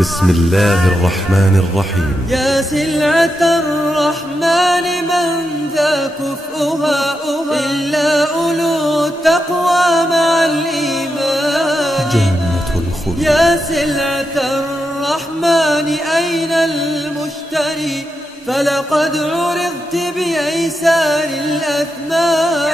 بسم الله الرحمن الرحيم. يا سلعة الرحمن من ذا كفؤها إلا أولو التقوى مع الإيمان. جنة الخلد. يا سلعة الرحمن أين المشتري؟ فلقد عرضت بأيسار الأثمان.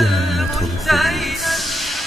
جنة الخلد.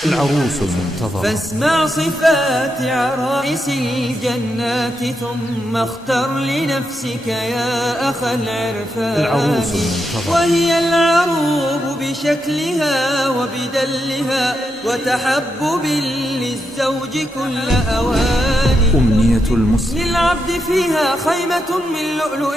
العروس المنتظرة. فاسمع صفات عرائس الجنات ثم اختر لنفسك يا أخ العرفان. العروس المنتظرة. وهي العروب بشكلها وبدلها وتحبب للزوج كل أوان. أمنية المسلم. للعبد فيها خيمة من لؤلؤ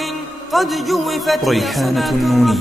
قد جوفت ريحانة نونية.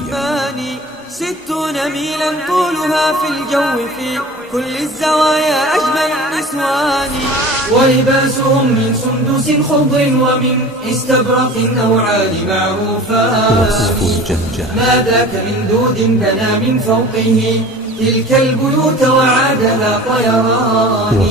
ستون ميلا طولها في الجو في كل الزوايا أجمل النسوان ولباسهم من سندس خضر ومن استبرق نوعان معروفان ما ذاك من دود بنى من فوقه تلك البيوت وعادها طيران.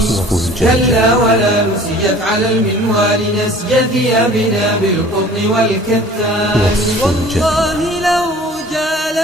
كلا ولا نسجت على المنوال نسج ثيابنا بالقطن والكتان. والله لو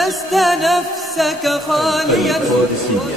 جالست نفسك خاليا.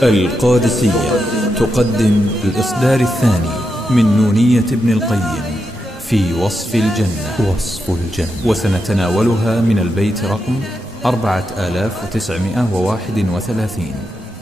القادسية تقدم الإصدار الثاني من نونية ابن القيم في وصف الجنة. وصف الجنة. وسنتناولها من البيت رقم 4931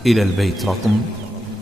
إلى البيت رقم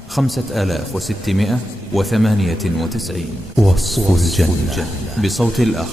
5698 وصف الجنة. بصوت الأخ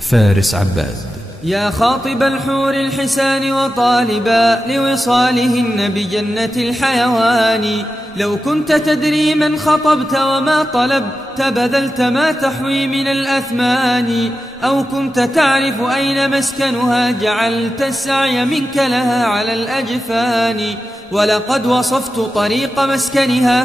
فارس عباد. يا خاطب الحور الحسان وطالبا لوصالهن بجنة الحيوان. لو كنت تدري من خطبت وما طلبت بذلت ما تحوي من الأثمان. أو كنت تعرف أين مسكنها جعلت السعي منك لها على الأجفان. ولقد وصفت طريق مسكنها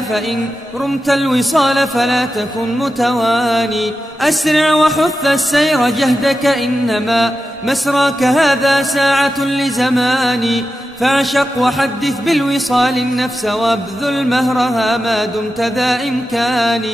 فإن رمت الوصال فلا تكن متواني. أسرع وحث السير جهدك إنما مسراك هذا ساعة لزماني. فاعشق وحدث بالوصال النفس وابذل مهرها ما دمت ذا إمكان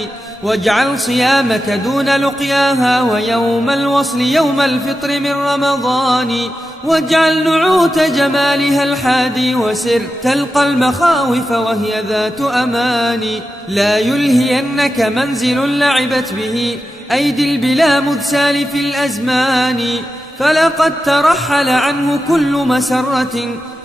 واجعل صيامك دون لقياها ويوم الوصل يوم الفطر من رمضان واجعل نعوت جمالها الحادي وسر تلقى المخاوف وهي ذات أمان. لا يلهينك منزل لعبت به أيدي البلا مذ سالف الأزمان. فلقد ترحل عنه كل مسرة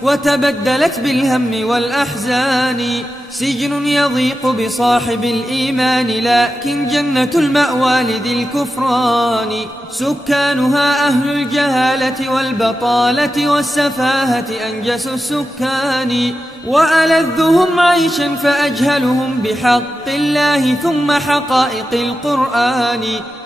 وتبدلت بالهم والأحزان. سجن يضيق بصاحب الإيمان لكن جنة المأوى لذي الكفران. سكانها أهل الجهالة والبطالة والسفاهة أنجس السكان. وألذهم عيشا فأجهلهم بحق الله ثم حقائق القرآن.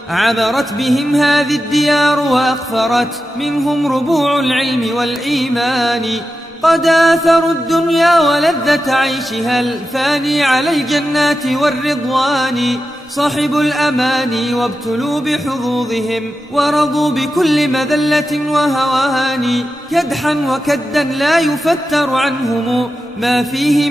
عبرت بهم هذه الديار وأغفرت منهم ربوع العلم والإيمان. قد آثروا الدنيا ولذة عيشها الفاني على الجنات والرضوان. صحبوا الأماني وابتلوا بحظوظهم ورضوا بكل مذلة وهوان. كدحا وكدا لا يفتر عنهم ما فيه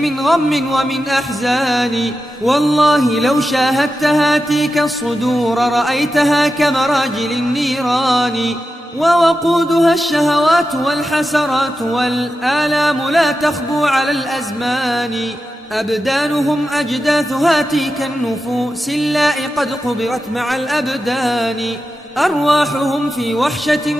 من غم ومن أحزان. والله لو شاهدت هاتيك الصدور رأيتها كمراجل النيران. ووقودها الشهوات والحسرات والآلام لا تخبو على الأزمان. أبدانهم أجداث هاتيك النفوس اللاء قد قبرت مع الأبدان. أرواحهم في وحشة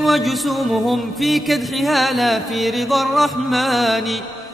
وجسومهم في كدحها لا في رضا الرحمن.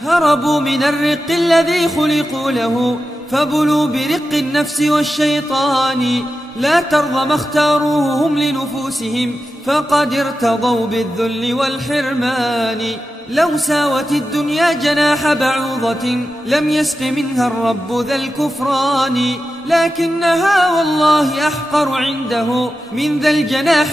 هربوا من الرق الذي خلقوا له فبلوا برق النفس والشيطان. لا ترضى ما اختاروه هم لنفوسهم فقد ارتضوا بالذل والحرمان. لو ساوت الدنيا جناح بعوضة لم يسق منها الرب ذا الكفران. لكنها والله أحقر عنده من ذا الجناح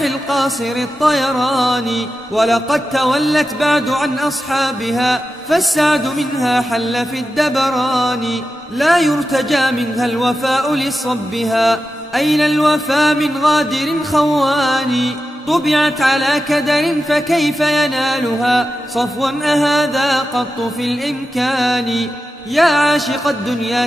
القاصر الطيران. ولقد تولت بعد عن أصحابها فالسعد منها حل في الدبران. لا يرتجى منها الوفاء لصبها أين الوفى من غادر خوان؟ طبعت على كدر فكيف ينالها؟ صفوا أهذا قط في الإمكان. يا عاشق الدنيا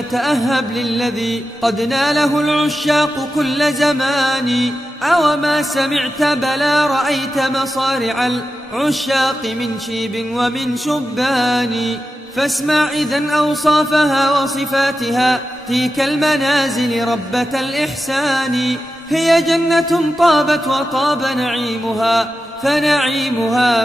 تأهب للذي قد ناله العشاق كل زمان. أو ما سمعت بلا رأيت مصارع العشاق من شيب ومن شبان. فاسمع إذا أوصافها وصفاتها تلك المنازل ربة الإحسان. هي جنة طابت وطاب نعيمها فنعيمها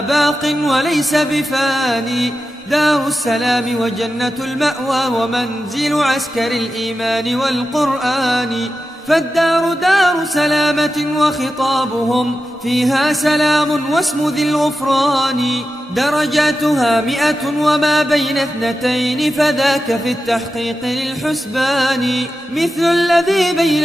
باق وليس بفاني. دار السلام وجنة المأوى ومنزل عسكر الإيمان والقرآن. فالدار دار سلامة وخطابهم فيها سلام واسم ذي الغفران. درجاتها مئة وما بين اثنتين فذاك في التحقيق للحسبان. مثل الذي بين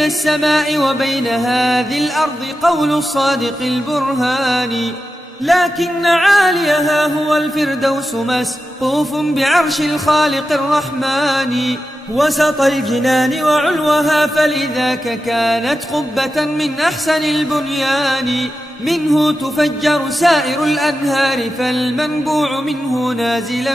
السماء وبين هذه الأرض قول الصادق البرهان. لكن عاليها هو الفردوس مسقوف بعرش الخالق الرحمن. وسط الجنان وعلوها فلذاك كانت قبة من أحسن البنيان. منه تفجر سائر الأنهار فالمنبوع منه نازلا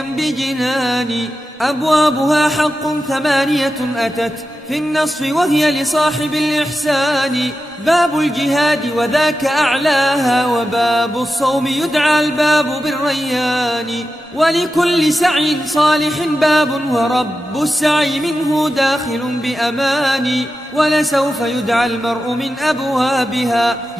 بجنان. أبوابها حق ثمانية أتت في النصف وهي لصاحب الإحسان. باب الجهاد وذاك أعلاها وباب الصوم يدعى الباب بالريان. ولكل سعي صالح باب ورب السعي منه داخل بأمان ولسوف يدعى المرء من أبوابها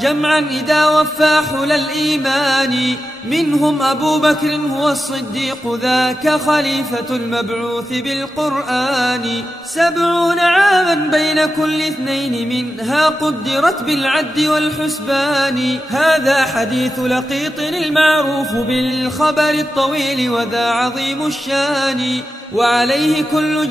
جمعا إذا وفى حل الإيمان. منهم أبو بكر هو الصديق ذاك خليفة المبعوث بالقرآن. سبعون عاما بين كل اثنين منها قدرت بالعد والحسبان. هذا حديث لقيط المعروف بالخبر الطويل وذا عظيم الشان وعليه كل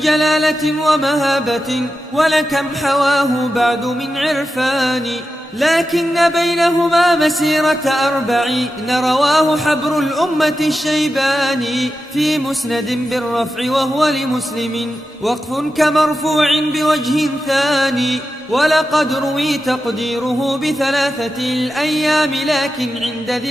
جلالة ومهابة ولكم حواه بعد من عرفان. لكن بينهما مسيرة أربعين رواه حبر الأمة الشيباني في مسند بالرفع وهو لمسلم وقف كمرفوع بوجه ثاني. ولقد روي تقديره بثلاثة الأيام لكن عند ذي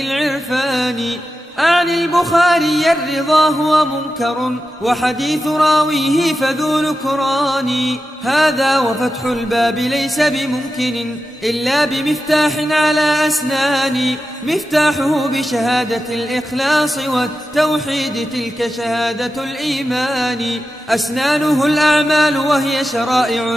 العرفان. عن البخاري الرضا هو منكر وحديث راويه فذو نكران هذا وفتح الباب ليس بممكن إلا بمفتاح على أسنان. مفتاحه بشهادة الإخلاص والتوحيد تلك شهادة الإيمان. أسنانه الأعمال وهي شرائع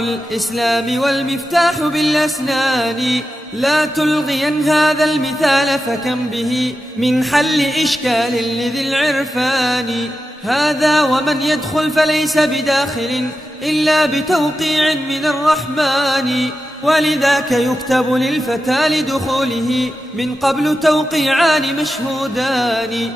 الإسلام والمفتاح بالأسنان. لا تلغين هذا المثال فكم به من حل إشكال لذي العرفان. هذا ومن يدخل فليس بداخل إلا بتوقيع من الرحمن. ولذاك يكتب للفتى لدخوله من قبل توقيعان مشهودان.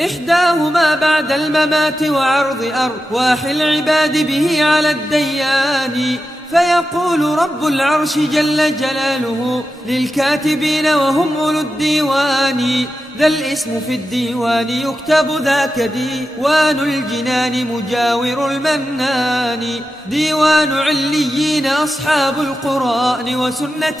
إحداهما بعد الممات وعرض أرواح العباد به على الديان. فيقول رب العرش جل جلاله للكاتبين وهم أولو الديوان. ذا الاسم في الديوان يكتب ذاك ديوان الجنان مجاور المنان. ديوان عليين أصحاب القرآن وسنة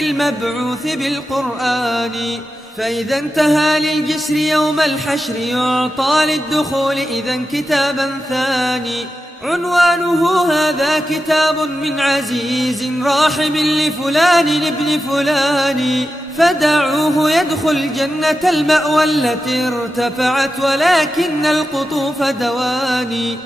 المبعوث بالقرآن. فإذا انتهى للجسر يوم الحشر يعطى للدخول إذا كتابا ثاني. عنوانه هذا كتاب من عزيز راحم لفلان ابن فلان فدعوه يدخل جنة المأوى التي ارتفعت ولكن القطوف دواني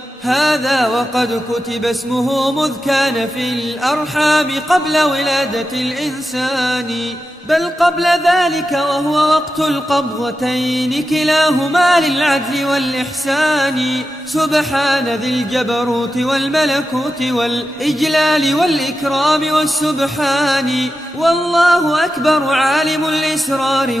هذا وقد كتب اسمه مذ كان في الأرحام قبل ولادة الإنسان. بل قبل ذلك وهو وقت القبضتين كلاهما للعدل والإحسان. سبحان ذي الجبروت والملكوت والإجلال والإكرام والسبحان. والله أكبر عالم الإسرار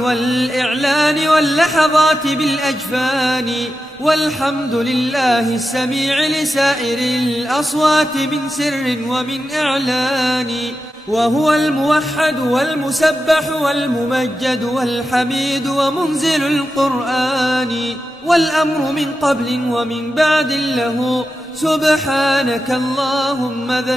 والإعلان واللحظات بالأجفان. والحمد لله السميع لسائر الأصوات من سر ومن إعلان. وهو الموحد والمسبح والممجد والحميد ومنزل القرآن والأمر من قبل ومن بعد له سبحانك اللهم ذا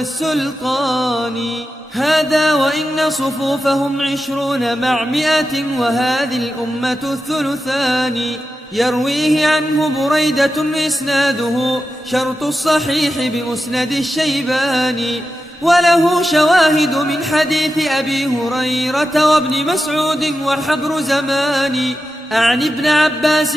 السلطان. هذا وإن صفوفهم عشرون مع مئة وهذه الأمة الثلثان. يرويه عنه بريدة إسناده شرط الصحيح بمسند الشيباني. وله شواهد من حديث أبي هريرة وابن مسعود وحبر زمان. أعني ابن عباس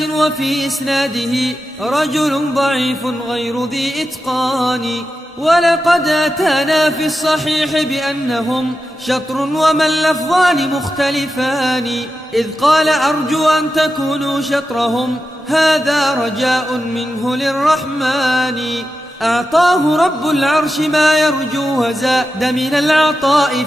وفي إسناده رجل ضعيف غير ذي إتقان. ولقد أتانا في الصحيح بأنهم شطر وما اللفظان مختلفان. إذ قال أرجو أن تكونوا شطرهم هذا رجاء منه للرحمن. أعطاه رب العرش ما يرجو وزاد من العطاء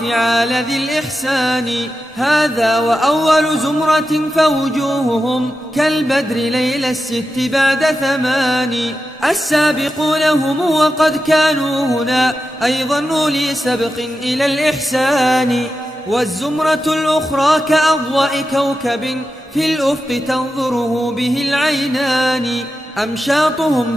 فعال ذي الإحسان. هذا وأول زمرة فوجوههم كالبدر ليل الست بعد ثمان. السابقون هم وقد كانوا هنا أيضا أولي سبق إلى الإحسان. والزمرة الأخرى كأضواء كوكب في الأفق تنظره به العينان. أمشاطهم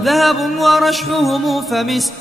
ذهب ورشحهم فمسك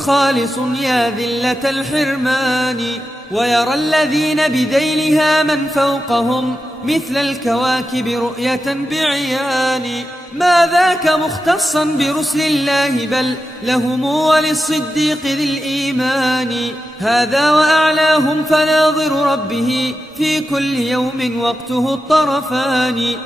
خالص يا ذلة الحرمان ويرى الذين بذيلها من فوقهم مثل الكواكب رؤية بعيان ما ذاك مختصا برسل الله بل لهم وللصديق ذي الإيمان هذا وأعلاهم فناظر ربه في كل يوم وقته الطرفان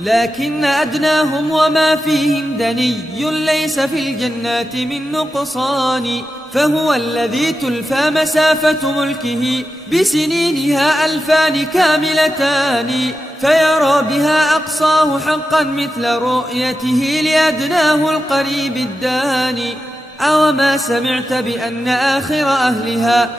لكن أدناهم وما فيهم دني ليس في الجنات من نقصان فهو الذي تلفى مسافة ملكه بسنينها ألفان كاملتان فيرى بها أقصاه حقا مثل رؤيته لأدناه القريب الداني أوما سمعت بأن آخر أهلها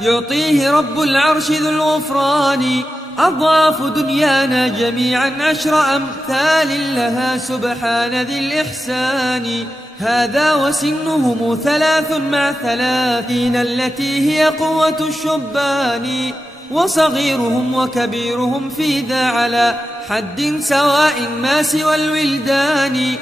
يعطيه رب العرش ذو الغفران. أضعاف دنيانا جميعا عشر أمثال لها سبحان ذي الإحسان. هذا وسنهم ثلاث مع ثلاثين التي هي قوة الشبان. وصغيرهم وكبيرهم في ذا على حد سواء ما سوى الولدان.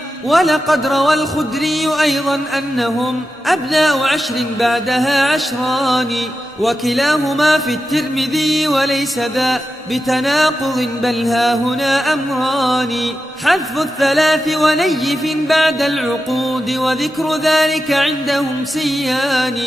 ولقد روى الخدري أيضا أنهم أبناء عشر بعدها عشران وكلاهما في الترمذي وليس ذا بتناقض بل ها هنا أمران. حذف الثلاث ونيف بعد العقود وذكر ذلك عندهم سيان.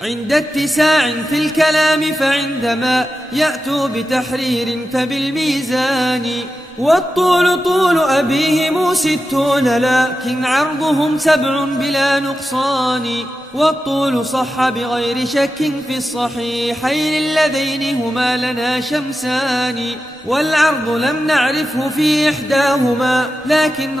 عند اتساع في الكلام فعندما يأتوا بتحرير فبالميزان. والطول طول أبيهم ستون لكن عرضهم سبع بلا نقصان. والطول صح بغير شك في الصحيحين اللذين هما لنا شمسان. والعرض لم نعرفه في إحداهما لكن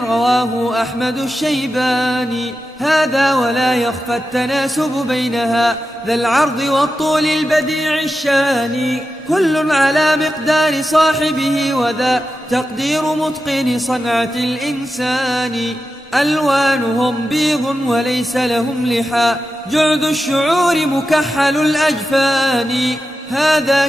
رواه أحمد الشيباني. هذا ولا يخفى التناسب بينها ذا العرض والطول البديع الشاني كل على مقدار صاحبه وذا تقدير متقن صنعة الإنسان. ألوانهم بيض وليس لهم لحى جعد الشعور مكحل الأجفان. هذا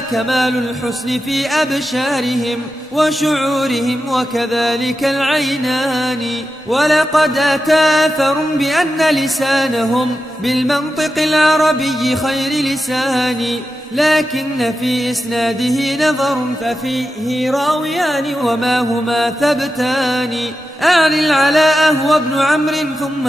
كمال الحسن في أبشارهم وشعورهم وكذلك العينان. ولقد أتى أثر بأن لسانهم بالمنطق العربي خير لسان لكن في إسناده نظر ففيه راويان وما هما ثبتان. أعني العلاء هو ابن عمرو ثم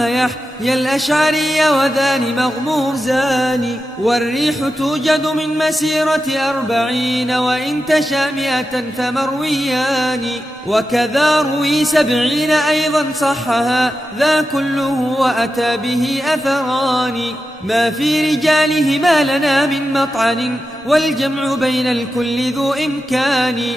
يحيى الأشعري وذان مغموزان والريح توجد من مسيرة أربعين وإن تشى مئة فمرويان. وكذا روي سبعين أيضا صحها ذا كله وأتى به أثران. ما في رجالهما لنا من مطعن والجمع بين الكل ذو إمكان.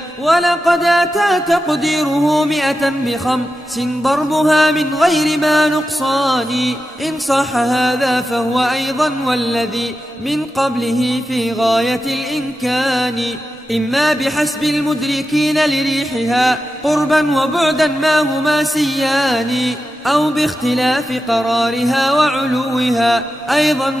ولقد أتى تقديره مئة بخمس ضربها من غير ما نقصان. إن صح هذا فهو أيضا والذي من قبله في غاية الإمكان. إما بحسب المدركين لريحها قربا وبعدا ما هما سيان. أو باختلاف قرارها وعلوها أيضا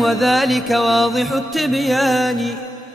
وذلك واضح التبيان.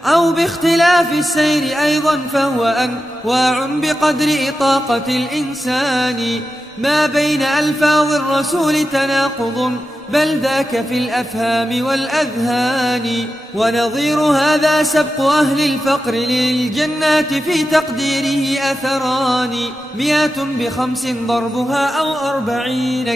أو باختلاف السير أيضا فهو أنواع بقدر إطاقة الإنسان. ما بين ألفاظ الرسول تناقض بل ذاك في الأفهام والأذهان. ونظير هذا سبق أهل الفقر للجنات في تقديره أثران. مئة بخمس ضربها أو أربعين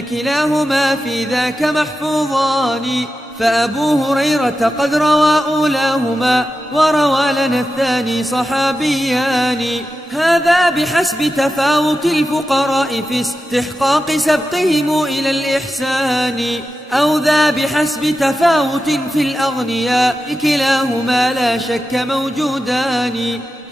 كلاهما في ذاك محفوظان. فأبو هريرة قد روى أولاهما وروى لنا الثاني صحابيان. هذا بحسب تفاوت الفقراء في استحقاق سبقهم إلى الإحسان. أو ذا بحسب تفاوت في الأغنياء كلاهما لا شك موجودان.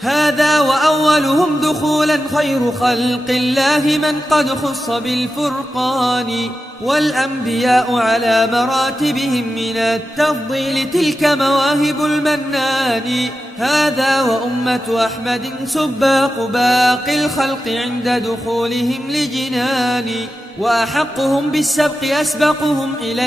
هذا وأولهم دخولا خير خلق الله من قد خص بالفرقان. والأنبياء على مراتبهم من التفضيل تلك مواهب المنان. هذا وأمة أحمد سباق باقي الخلق عند دخولهم لجنان. وأحقهم بالسبق أسبقهم إلى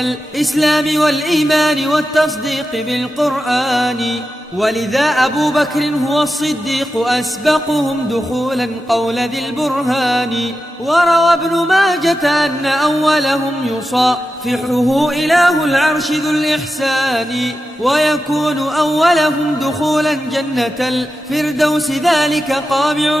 الإسلام والإيمان والتصديق بالقرآن. ولذا أبو بكر هو الصديق أسبقهم دخولا قول ذي البرهان. وروى ابن ماجة أن أولهم يصافحه إله العرش ذو الإحسان. ويكون أولهم دخولا جنة الفردوس ذلك قامع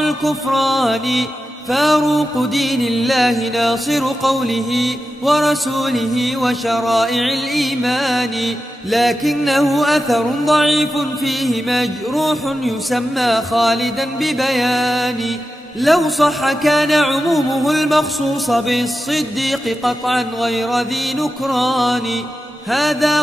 الكفران. فاروق دين الله ناصر قوله ورسوله وشرائع الإيمان لكنه أثر ضعيف فيه مجروح يسمى خالدا ببيان. لو صح كان عمومه المخصوص بالصديق قطعا غير ذي نكران. هذا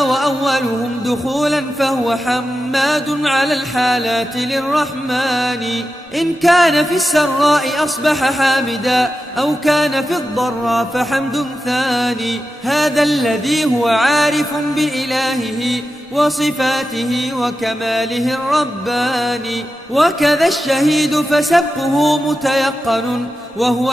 وأولهم دخولا فهو حماد على الحالات للرحمن. إن كان في السراء أصبح حامدا أو كان في الضراء فحمد ثاني. هذا الذي هو عارف بإلهه وصفاته وكماله الرباني وكذا الشهيد فسبقه متيقن وهو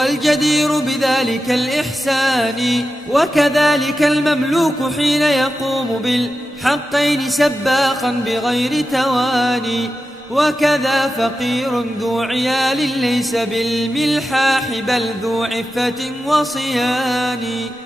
الجدير بذلك الإحسان وكذلك المملوك حين يقوم بالحقين سباقا بغير تواني وكذا فقير ذو عيال ليس بالملحاح بل ذو عفة وصيان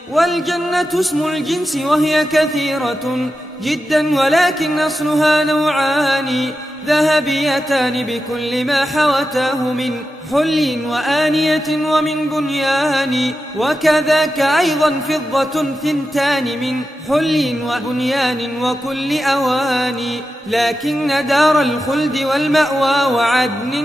والجنة اسم الجنس وهي كثيرة جدا ولكن أصلها نوعان ذهبيتان بكل ما حوتاه من حل وآنية ومن بنيان وكذاك أيضا فضة ثنتان من حل وبنيان وكل أوان لكن دار الخلد والمأوى وعدن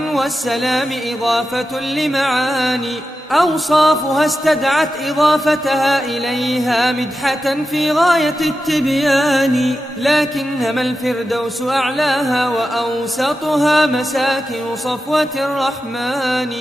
والسلام إضافة لمعاني. أوصافها استدعت إضافتها إليها مدحة في غاية التبيان لكنما الفردوس أعلاها وأوسطها مساكن صفوة الرحمن.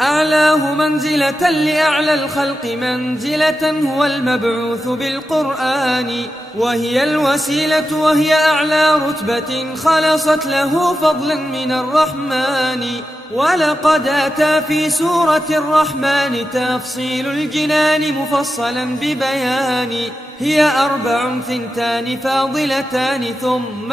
أعلاه منزلة لأعلى الخلق منزلة هو المبعوث بالقرآن. وهي الوسيلة وهي أعلى رتبة خلصت له فضلا من الرحمن. ولقد أتى في سورة الرحمن تفصيل الجنان مفصلا ببيان. هي أربع ثنتان فاضلتان ثم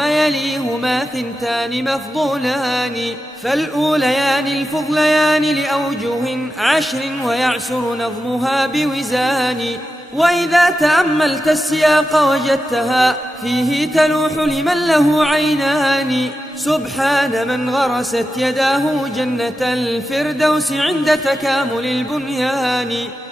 يليهما ثنتان مفضولان. فالأوليان الفضليان لأوجه عشر ويعسر نظمها بوزان. وإذا تأملت السياق وجدتها فيه تلوح لمن له عينان. سبحان من غرست يداه جنة الفردوس عند تكامل البنيان.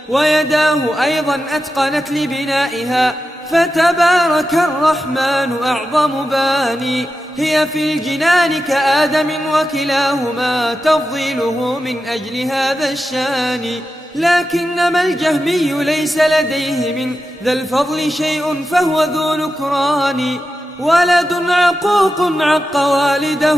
ويداه أيضا أتقنت لبنائها. فتبارك الرحمن أعظم باني هي في الجنان كآدم وكلاهما تفضيله من أجل هذا الشان. لكنما الجهمي ليس لديه من ذا الفضل شيء فهو ذو نكران. ولد عقوق عق والده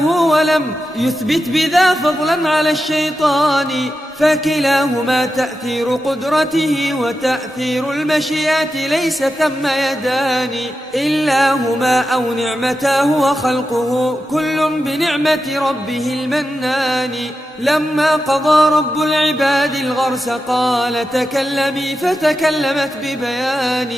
ولم يثبت بذا فضلا على الشيطان. فكلاهما تأثير قدرته وتأثير المشيئة ليس ثم يدان إلا هما أو نعمتاه وخلقه. كل بنعمة ربه المنان. لما قضى رب العباد الغرس قال تكلمي فتكلمت ببيان.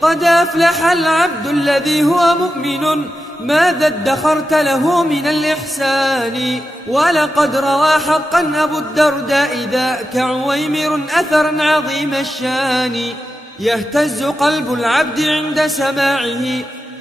قد أفلح العبد الذي هو مؤمن. ماذا ادخرت له من الإحسان؟ ولقد روى حقا أبو الدرداء ذاك عويمر أثرا عظيم الشان. يهتز قلب العبد عند سماعه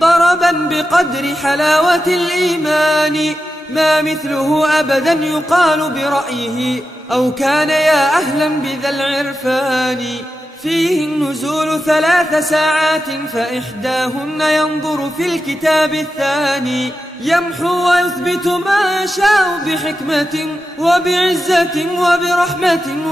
طربا بقدر حلاوة الإيمان. ما مثله أبدا يقال برأيه أو كان يا أهلا بذا العرفان. فيه النزول ثلاث ساعات فإحداهن ينظر في الكتاب الثاني يمحو ويثبت ما يشاء بحكمة وبعزة وبرحمة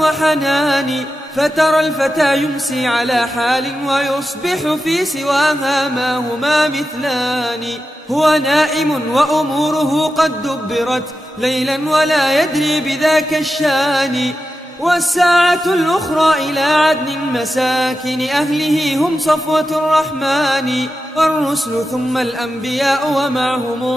وحنان فترى الفتى يمسي على حال ويصبح في سواها ما هما مثلان. هو نائم وأموره قد دبرت ليلا ولا يدري بذاك الشان. والساعة الأخرى إلى عدن مساكن أهله هم صفوة الرحمن والرسل ثم الأنبياء ومعهم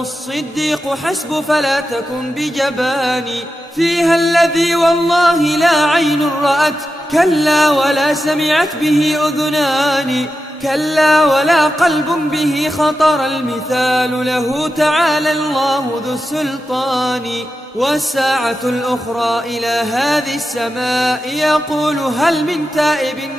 الصديق حسب فلا تكن بجبان. فيها الذي والله لا عين رأت كلا ولا سمعت به أذنان. كلا ولا قلب به خطر المثال له تعالى الله ذو السلطان والساعة الأخرى إلى هذه السماء يقول هل من تائب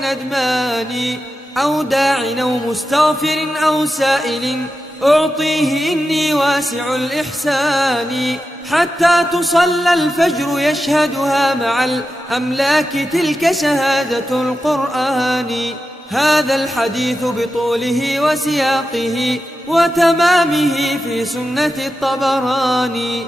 ندمان أو داع أو مستغفر أو سائل أعطيه إني واسع الإحسان حتى تصلى الفجر يشهدها مع الأملاك تلك شهادة القرآن هذا الحديث بطوله وسياقه وتمامه في سنة الطبراني.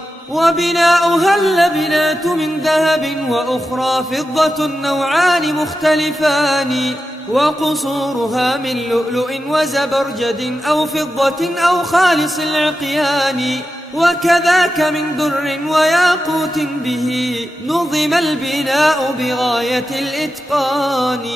وبناؤها اللبنات من ذهب وأخرى فضة نوعان مختلفان. وقصورها من لؤلؤ وزبرجد أو فضة أو خالص العقيان. وكذاك من در وياقوت به نظم البناء بغاية الإتقان.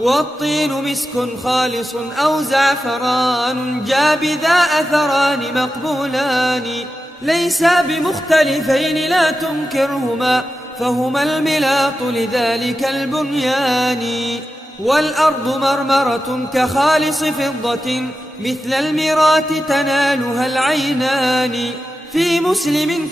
والطين مسك خالص أو زعفران جاب ذا أثران مقبولان. ليسا بمختلفين لا تنكرهما فهما الملاط لذلك البنيان. والأرض مرمرة كخالص فضة مثل المرات تنالها العينان. في مسلم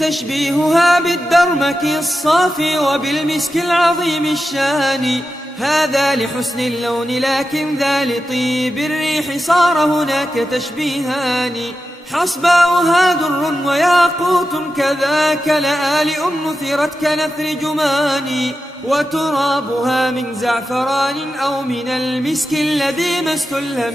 تشبيهها بالدرمك الصافي وبالمسك العظيم الشان. هذا لحسن اللون لكن ذا لطيب الريح صار هناك تشبيهان. حصباؤها در وياقوت كذاك لآلئ نثرت كنثر جمان. وترابها من زعفران أو من المسك الذي ما استل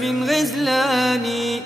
من غزلان.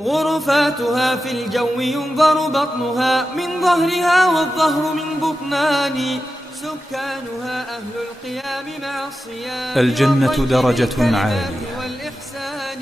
غرفاتها في الجو ينظر بطنها من ظهرها والظهر من بطنان. سكانها أهل القيام مع الصيام الجنة درجة عالية.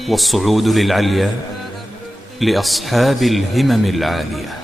والصعود للعليا لأصحاب الهمم العالية.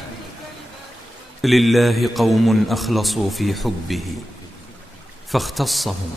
لله قوم أخلصوا في حبه فاختصهم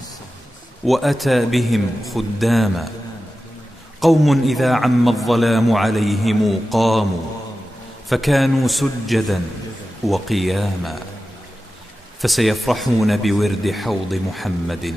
وأتى بهم خداما. قوم إذا عم الظلام عليهم قاموا فكانوا سجدا وقياما. فسيفرحون بورد حوض محمد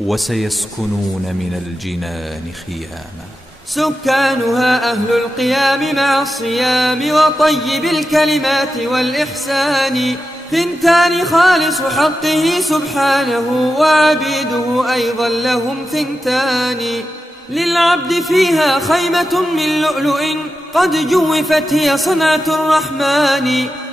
وسيسكنون من الجنان خياما. سكانها أهل القيام مع الصيام وطيب الكلمات والإحسان. ثنتان خالص حقه سبحانه وعبيده أيضا لهم ثنتان. للعبد فيها خيمة من لؤلؤ قد جوفت هي صنعة الرحمن.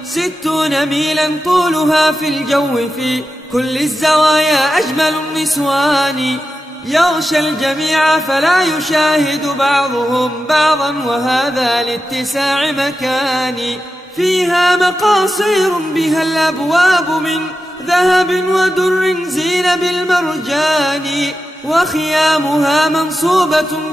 ستون ميلا طولها في الجو في كل الزوايا أجمل النسوان. يغشى الجميع فلا يشاهد بعضهم بعضا وهذا لاتساع مكان. فيها مقاصير بها الأبواب من ذهب ودر زين بالمرجان. وخيامها منصوبة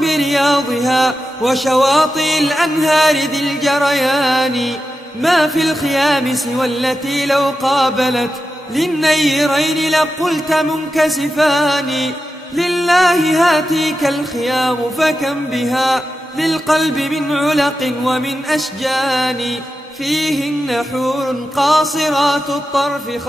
برياضها وشواطئ الأنهار ذي الجريان. ما في الخيام سوى التي لو قابلت للنيرين لقلت منكسفان. لله هاتيك الخيام فكم بها للقلب من علق ومن أشجان. فيهن حور قاصرات الطرف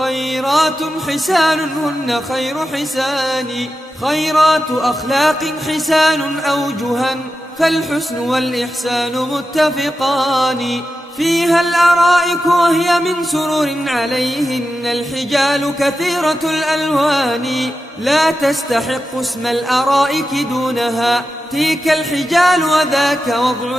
خيرات حسان هن خير حسان. خيرات أخلاق حسان أوجها فالحسن والإحسان متفقان. فيها الأرائك وهي من سرور عليهن. الحجال كثيرة الألوان لا تستحق اسم الأرائك دونها. تلك الحجال وذاك وضع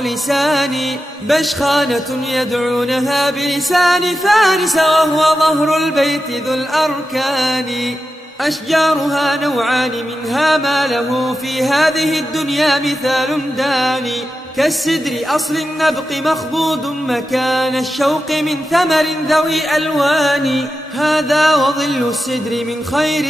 لساني بشخانة يدعونها بلسان فارس وهو ظهر البيت ذو الأركان. أشجارها نوعان منها ما له في هذه الدنيا مثال داني كالسدر أصل النبق مخضود مكان الشوق من ثمر ذوي ألوان. هذا وظل السدر من خير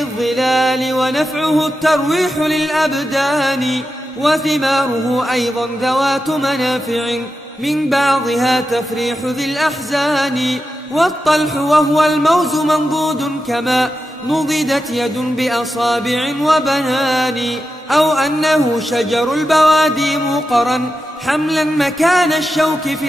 الظلال ونفعه الترويح للأبدان. وثماره أيضا ذوات منافع من بعضها تفريح ذي الأحزان. والطلح وهو الموز منضود كما نضدت يد بأصابع وبنان. أو أنه شجر البوادي موقرا حملا مكان الشوك في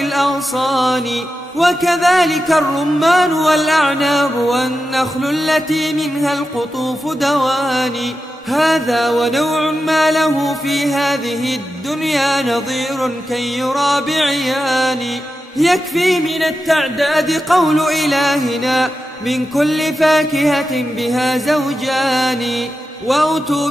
الأغصان. وكذلك الرمان والأعناب والنخل التي منها القطوف دوان. هذا ونوع ما له في هذه الدنيا نظير كي يرى بعيان. يكفي من التعداد قول إلهنا من كل فاكهة بها زوجان. وأتوا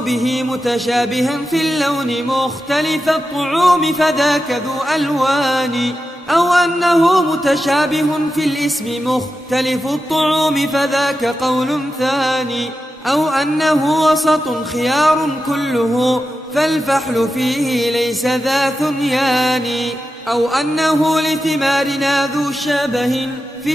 به متشابها في اللون مختلف الطعوم فذاك ذو ألوان أو أنه متشابه في الاسم مختلف الطعوم فذاك قول ثاني أو أنه وسط خيار كله فالفحل فيه ليس ذا ثنيان أو أنه لثمارنا ذو شبه في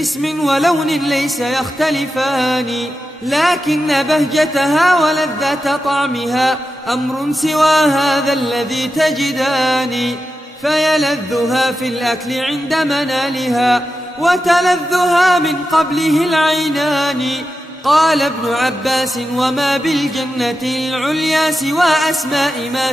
اسم ولون ليس يختلفان لكن بهجتها ولذة طعمها أمر سوى هذا الذي تجدان. فيلذها في الأكل عند منالها وتلذها من قبله العينان. قال ابن عباس وما بالجنة العليا سوى أسماء ما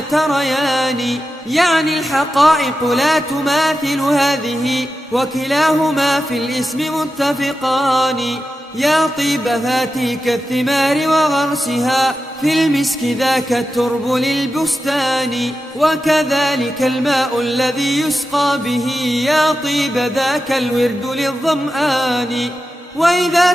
تريان. يعني الحقائق لا تماثل هذه وكلاهما في الاسم متفقان. يا طيب هاتيك الثمار وغرسها في المسك ذاك الترب للبستان وكذلك الماء الذي يسقى به يا طيب ذاك الورد للظمآن. وإذا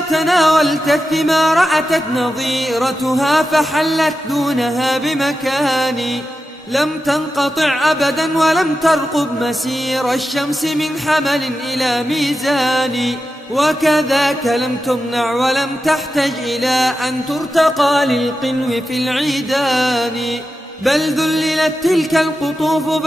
تناولت الثمار أتت نظيرتها فحلت دونها بمكان. لم تنقطع أبدا ولم ترقب مسير الشمس من حمل إلى ميزان. وكذاك لم تمنع ولم تحتج إلى أن ترتقى للقنو في العيدان. بل ذللت تلك القطوف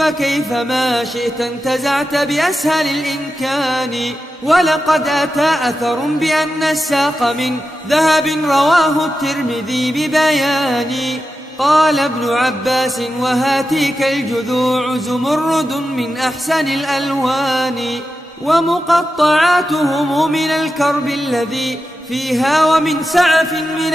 فكيفما شئت انتزعت بأسهل الإمكان. ولقد أتى أثر بأن الساق من ذهب رواه الترمذي ببيان. قال ابن عباس وهاتيك الجذوع زمرد من أحسن الألوان. ومقطعاتهم من الكرب الذي فيها ومن سعف من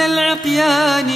العقيان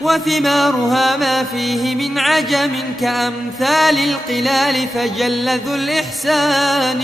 وثمارها ما فيه من عجم كأمثال القلال فجل ذو الإحسان.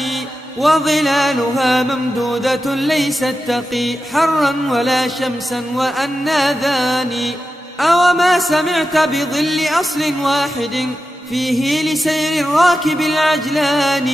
وظلالها ممدودة ليست تقي حرا ولا شمسا وأناذان أوما سمعت بظل أصل واحد فيه لسير الراكب العجلان.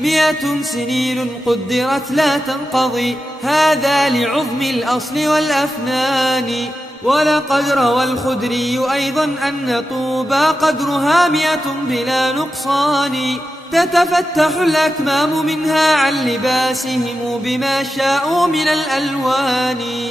مئة سنين قدرت لا تنقضي. هذا لعظم الأصل والأفنان. ولقد روى الخدري أيضا أن طوبى قدرها مئة بلا نقصان. تتفتح الأكمام منها عن لباسهم بما شاءوا من الألوان.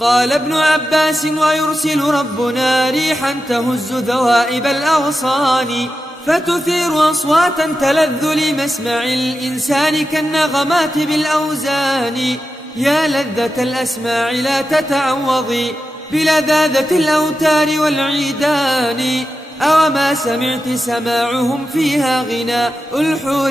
قال ابن عباس ويرسل ربنا ريحا تهز ذوائب الأغصان. فتثير أصواتا تلذ لمسمع الإنسان كالنغمات بالأوزان. يا لذة الأسماع لا تتعوضي بلذاذة الأوتار والعيدان. أوما سمعت سماعهم فيها غناء الحور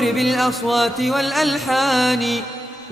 بالأصوات والألحان.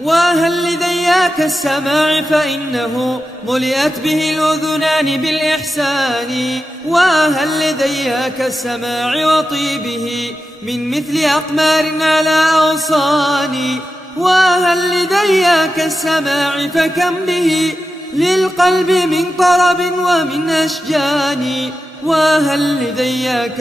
وهل لذياك السماع فإنه ملئت به الأذنان بالإحسان؟ وهل لذياك السماع وطيبه من مثل أقمار على أغصان؟ وهل لذياك السماع فكم به للقلب من طرب ومن أشجان؟ وهل لذياك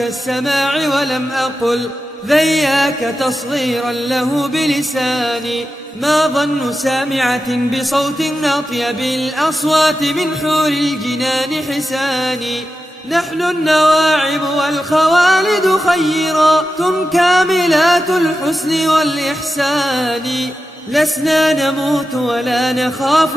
السماع ولم أقل ذياك تصغيرا له بلساني؟ ما ظن سامعة بصوت أطيب الأصوات من حور الجنان حساني نحن النواعم والخوالد خيرات كاملات الحسن والإحسان. لسنا نموت ولا نخاف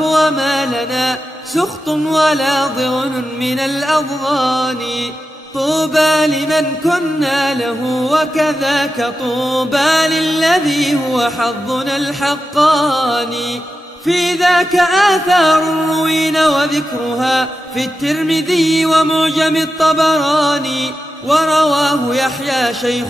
وما لنا سخط ولا ضغن من الأضغان. طوبى لمن كنا له وكذاك طوبى للذي هو حظنا الحقاني في ذاك آثار روين وذكرها في الترمذي ومعجم الطبراني. ورواه يحيى شيخ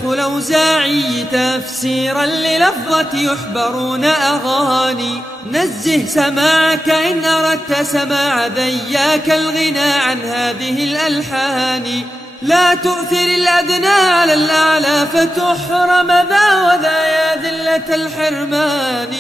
الأوزاعي تفسيرا للفظة يحبرون أغاني. نزه سماعك إن أردت سماع ذياك الغنى عن هذه الألحان. لا تؤثر الأدنى على الأعلى فتحرم ذا وذا يا ذلة الحرمان.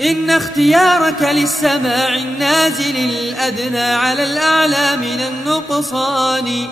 إن اختيارك للسماع النازل الأدنى على الأعلى من النقصان.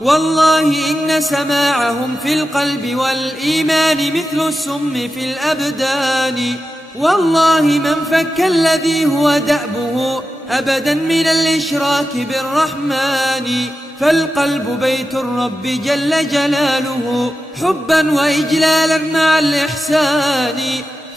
والله إن سماعهم في القلب والإيمان مثل السم في الأبدان. والله من فك الذي هو دأبه أبدا من الإشراك بالرحمن. فالقلب بيت الرب جل جلاله حبا وإجلالا مع الإحسان.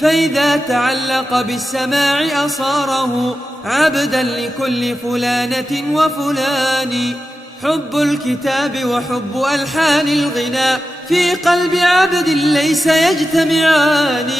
فإذا تعلق بالسماع أصاره عبدا لكل فلانة وفلان. حب الكتاب وحب ألحان الغناء في قلب عبد ليس يجتمعان.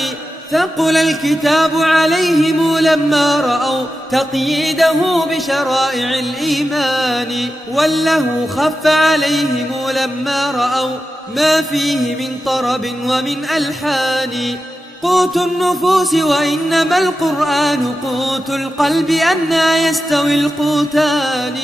ثقل الكتاب عليهم لما رأوا تقييده بشرائع الإيمان وله خف عليهم لما رأوا ما فيه من طرب ومن ألحان. قوت النفوس وإنما القرآن قوت القلب أنا يستوي القوتان.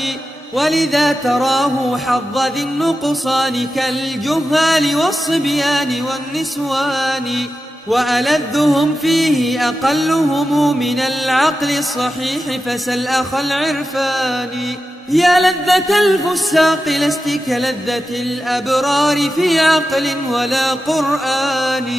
ولذا تراه حظ ذي النقصان كالجهال والصبيان والنسوان. وألذهم فيه أقلهم من العقل الصحيح فسل أخ العرفان. يا لذة الفساق لست كلذة الأبرار في عقل ولا قرآن.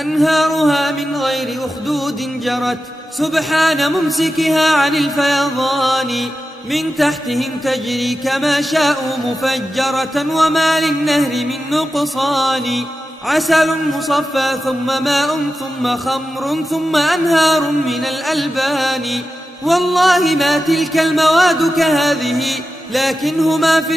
أنهارها من غير أخدود جرت سبحان ممسكها عن الفيضان. من تحتهم تجري كما شاءوا مفجرة وما للنهر من نقصان. عسل مصفى ثم ماء ثم خمر ثم أنهار من الألبان. والله ما تلك المواد كهذه لكنهما في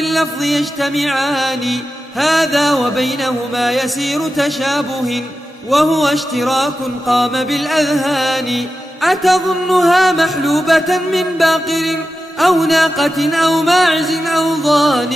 اللفظ يجتمعان. هذا وبينهما يسير تشابه وهو اشتراك قام بالأذهان. أتظنها محلوبة من باقر أو ناقة أو ماعز أو ضان؟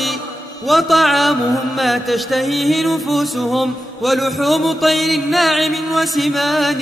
وطعامهم ما تشتهيه نفوسهم ولحوم طير ناعم وسمان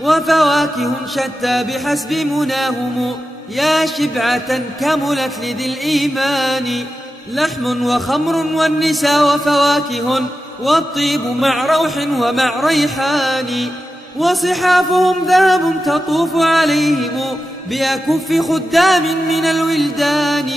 وفواكه شتى بحسب مناهم يا شبعة كملت لذي الإيمان لحم وخمر والنساء وفواكه والطيب مع روح ومع ريحان وصحافهم ذهب تطوف عليهم بأكف خدام من الولدان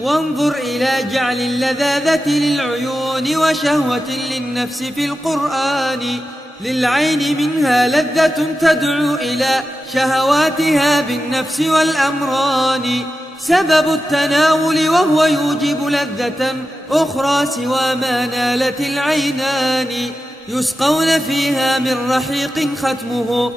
وانظر إلى جعل اللذاذة للعيون وشهوة للنفس في القرآن. للعين منها لذة تدعو إلى شهواتها بالنفس والأمران. سبب التناول وهو يوجب لذة أخرى سوى ما نالت العينان. يسقون فيها من رحيق ختمه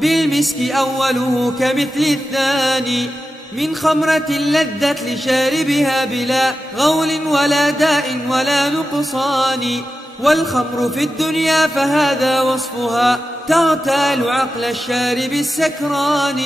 بالمسك أوله كمثل الثاني. من خمرة لذت لشاربها بلا غول ولا داء ولا نقصان والخمر في الدنيا فهذا وصفها تغتال عقل الشارب السكران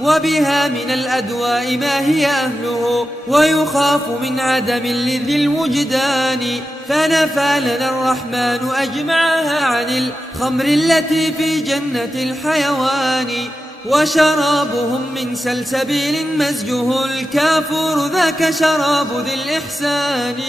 وبها من الأدواء ما هي أهله ويخاف من عدم لذي الوجدان. فنفى لنا الرحمن أجمعها عن الخمر التي في جنة الحيوان. وشرابهم من سلسبيل مزجه الكافور ذاك شراب ذي الإحسان.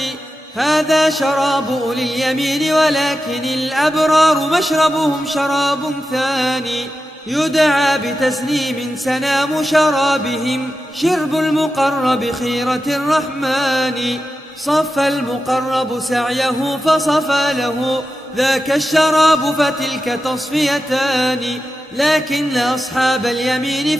هذا شراب أولي اليمين ولكن الأبرار مشربهم شراب ثاني. يدعى بتسليم سنام شرابهم شرب المقرب خيرة الرحمن. صف المقرب سعيه فصفى له ذاك الشراب فتلك تصفيتان. لكن لأصحاب اليمين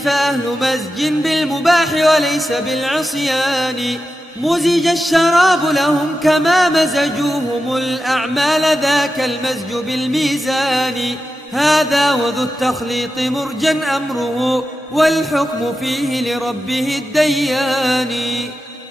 فأهل مزج بالمباح وليس بالعصيان مزج الشراب لهم كما مزجوهم الأعمال ذاك المزج بالميزان هذا وذو التخليط مرجا أمره والحكم فيه لربه الديان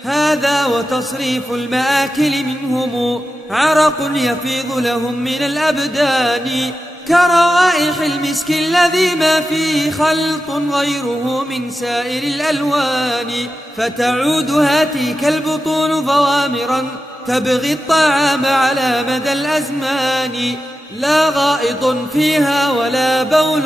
هذا وتصريف المآكل منهم عرق يفيض لهم من الأبدان كروائح المسك الذي ما فيه خلط غيره من سائر الألوان فتعود هاتيك البطون ضوامرا تبغي الطعام على مدى الأزمان. لا غائط فيها ولا بول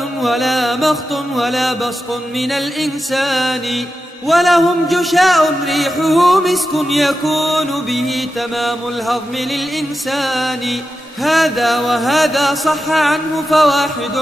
ولا مخط ولا بصق من الإنسان. ولهم جشاء ريحه مسك يكون به تمام الهضم للإنسان. هذا وهذا صح عنه فواحد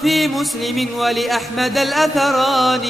في مسلم ولأحمد الأثران.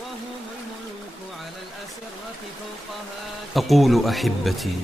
وهم الملوك على الأسرة فوقها أقول أحبتي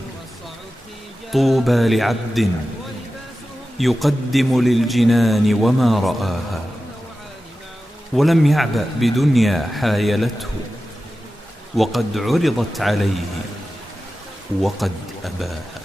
طوبى لعبد يقدم للجنان وما رآها ولم يعبأ بدنيا حايلته وقد عرضت عليه وقد أباها.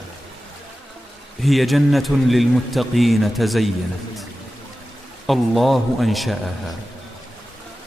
هي جنة للمتقين تزينت. الله أنشأها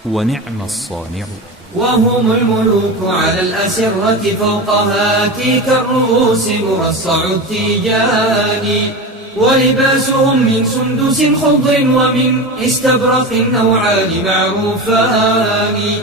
ونعم الصانع. وهم الملوك على الأسرة فوقها تيك الرؤوس مرصع التيجان. ولباسهم من سندس خضر ومن استبرق نوعان معروفان.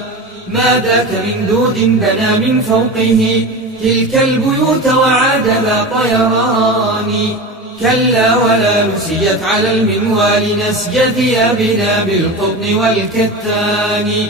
ما ذاك من دود بنى من فوقه تلك البيوت وعاد لا طيران. كلا ولا نسيت على المنوال نسج ثيابنا بالقطن والكتان.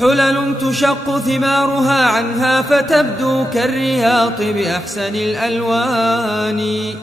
حلل تشق ثمارها عنها فتبدو كالرياط بأحسن الألوان.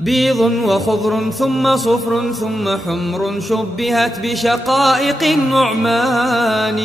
بيض وخضر ثم صفر ثم حمر شبهت بشقائق النعمان.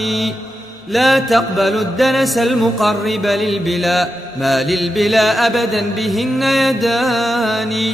لا تقبل الدنس المقرب للبلا ما للبلا أبدا بهن يدان.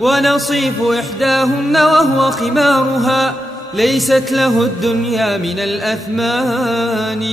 ونصيف إحداهن وهو خمارها ليست له الدنيا من الأثمان.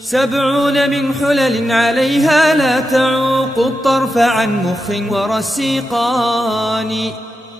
سبعون من حلل عليها لا تعوق الطرف عن مخ ورسيقان.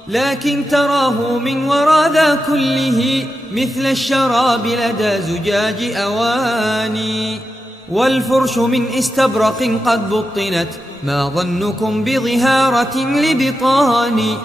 لكن تراه من وراء ذا كله مثل الشراب لدى زجاج أواني. والفرش من استبرق قد بطنت ما ظنكم بظهارة لبطان.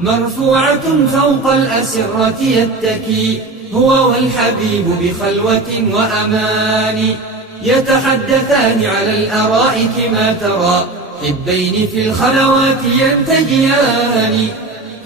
مرفوعة فوق الأسرة يتكي هو والحبيب بخلوة وأمان. يتحدثان على الأرائك ما ترى حبين في الخلوات ينتجيان.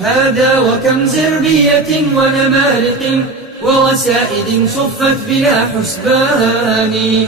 هذا وكم زربية ونمارق ووسائد صفت بلا حسبان.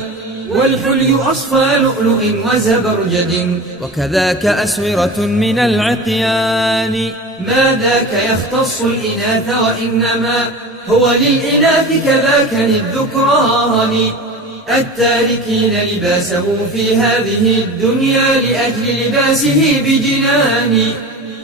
والحلي أصفى لؤلؤ وزبرجد وكذاك أسورة من العقيان ما ذاك يختص الإناث وإنما هو للإناث كذاك للذكران. التاركين لباسه في هذه الدنيا لأجل لباسه بجنان.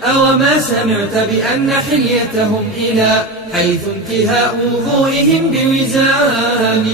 أو ما سمعت بأن حليتهم إلى حيث انتهاء وضوئهم بوزان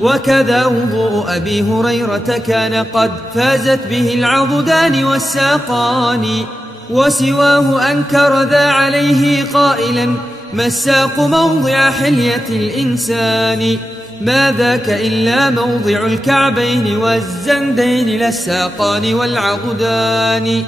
وكذا وضوء أبي هريرة كان قد فازت به العضدان والساقان وسواه أنكر ذا عليه قائلا ما الساق موضع حلية الإنسان ما ذاك إلا موضع الكعبين والزندين للساقان والعضدان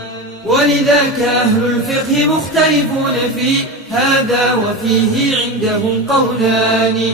ولذاك أهل الفقه مختلفون في هذا وفيه عندهم قولان.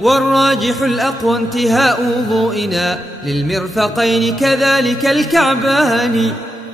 والراجح الأقوى انتهاء وضوئنا للمرفقين كذلك الكعبان.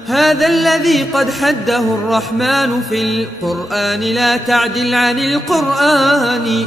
هذا الذي قد حده الرحمن في القرآن لا تعدل عن القرآن.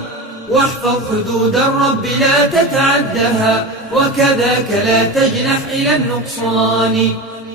واحفظ حدود الرب لا تتعدها وكذاك لا تجنح إلى النقصان.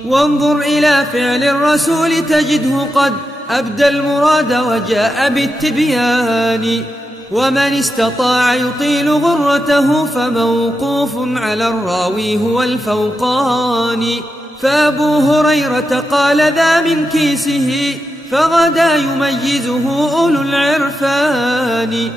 وانظر إلى فعل الرسول تجده قد أبدى المراد وجاء بالتبيان. ومن استطاع يطيل غرته فموقوف على الراوي هو الفوقان. فأبو هريرة قال ذا من كيسه فغدا يميزه أولو العرفان.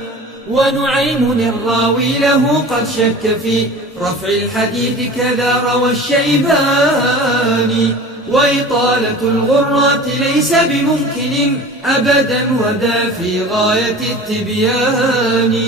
ونعيم الراوي له قد شك في رفع الحديث كذا روى الشيباني وإطالة الغرات ليس بممكن أبدا وذا في غاية التبيان.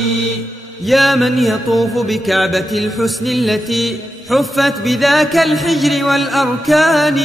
يا من يطوف بكعبة الحسن التي حفت بذاك الحجر والأركان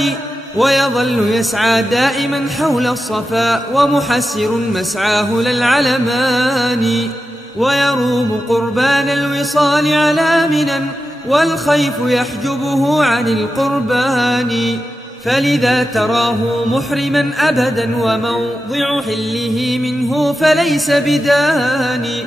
ويظل يسعى دائما حول الصفا ومحسر مسعاه للعلمان. ويروم قربان الوصال على منا والخيف يحجبه عن القربان. فلذا تراه محرما أبدا وموضع حله منه فليس بداني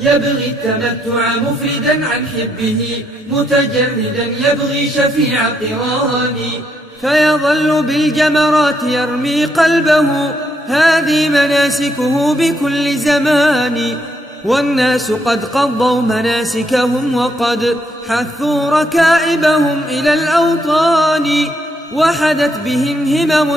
يبغي التمتع مفردا عن حبه متجردا يبغي شفيع قراني فيظل بالجمرات يرمي قلبه هذه مناسكه بكل زمان. والناس قد قضوا مناسكهم وقد حثوا ركائبهم إلى الأوطان وحدت بهم همم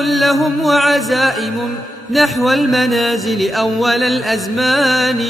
لهم وعزائم نحو المنازل أول الأزمان.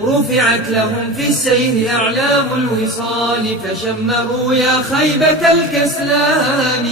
رفعت لهم في السير أعلام الوصال فشمروا يا خيبة الكسلان.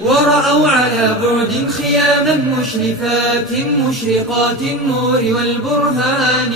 ورأوا على بعد خياما مشرفات مشرقات النور والبرهان.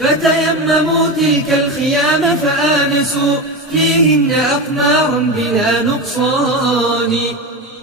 فتيمموا تلك الخيام فآنسوا فيهن أقمار بلا نقصان.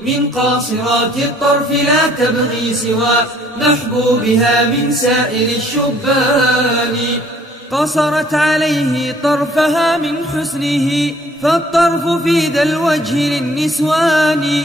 من قاصرات الطرف لا تبغي سوى محبوبها من سائر الشبان. قصرت عليه طرفها من حسنه فالطرف في ذا الوجه للنسوان.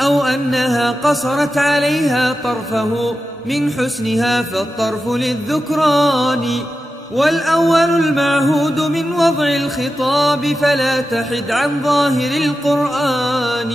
أو أنها قصرت عليها طرفه من حسنها فالطرف للذكران. والأول المعهود من وضع الخطاب فلا تحد عن ظاهر القرآن.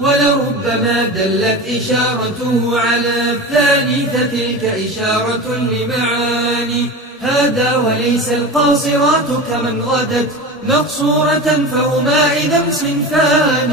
ولربما دلت إشارته على الثاني فتلك إشارة لمعاني. هذا وليس القاصرات كمن غدت مقصورة فهما إذا صنفان.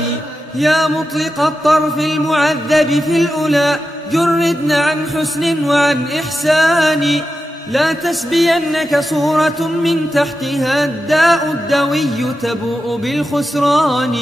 يا مطلق الطرف المعذب في الأولى جردن عن حسن وعن إحسان. لا تسبينك صورة من تحتها الداء الدوي تبوء بالخسران.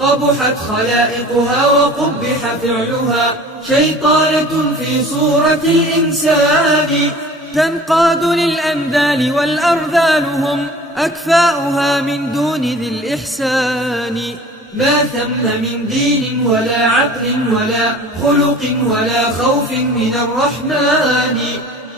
قبحت خلائقها وقبح فعلها شيطانة في صورة الإنسان. تنقاد للأنذال والأرذال هم أكفاؤها من دون ذي الإحسان. ما ثم من دين ولا عقل ولا خلق ولا خوف من الرحمن.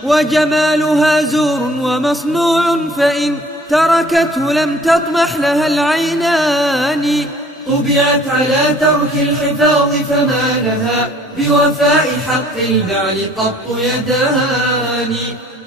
وجمالها زور ومصنوع فإن تركته لم تطمح لها العينان. طبعت على ترك الحفاظ فما لها بوفاء حق البعل قط يدان.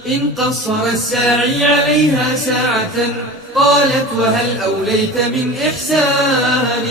إن قصر الساعي عليها ساعة قالت وهل أوليت من إحسان؟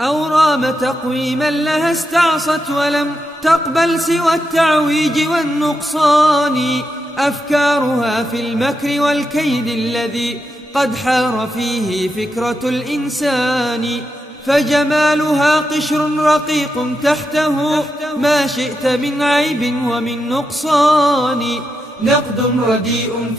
أو رام تقويما لها استعصت ولم تقبل سوى التعويج والنقصان. أفكارها في المكر والكيد الذي قد حار فيه فكرة الإنسان. فجمالها قشر رقيق تحته. ما شئت من عيب ومن نقصان. نقد رديء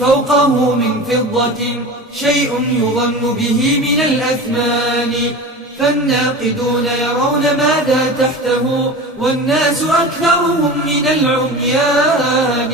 فوقه من فضة. شيء يظن به من الأثمان. فالناقدون يرون ماذا تحته والناس أكثرهم من العميان.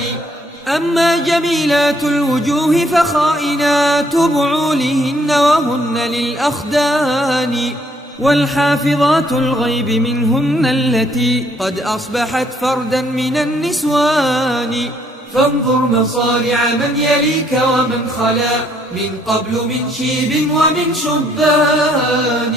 أما جميلات الوجوه فخائنات بعولهن وهن للأخدان والحافظات الغيب منهن التي قد أصبحت فردا من النسوان. فانظر مصارع من يليك ومن خلا من قبل من شيب ومن شبان.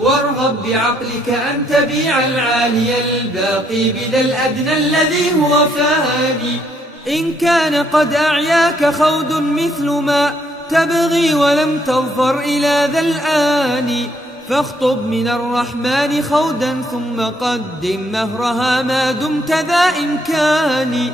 وارغب بعقلك أن تبيع العالي الباقي بذا الأدنى الذي هو فاني. إن كان قد أعياك خود مثل ما تبغي ولم تظفر إلى ذا الآن. فاخطب من الرحمن خودا ثم قدم مهرها ما دمت ذا إمكان.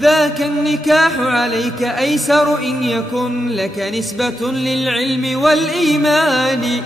ذاك النكاح عليك أيسر إن يكن لك نسبة للعلم والإيمان.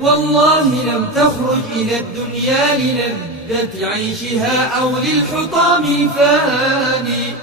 والله لم تخرج إلى الدنيا للذة لذة عيشها أو للحطام الفاني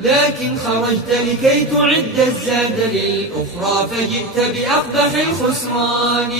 لكن خرجت لكي تعد الزاد للأخرى فجئت بأقبح الخسران.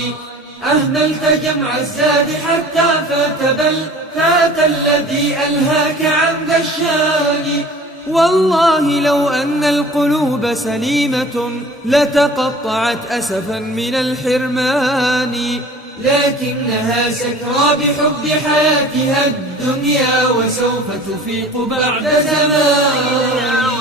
أهملت جمع الزاد حتى فات بل فات الذي ألهاك عن ذا الشان. والله لو أن القلوب سليمة لتقطعت أسفا من الحرمان. لكنها سكرى بحب حياتها الدنيا وسوف تفيق بعد زمان.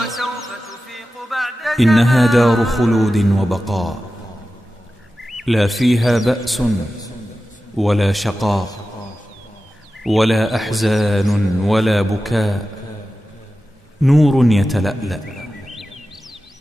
إنها دار خلود وبقاء. لا فيها بأس ولا شقاء ولا أحزان ولا بكاء. نور يتلألأ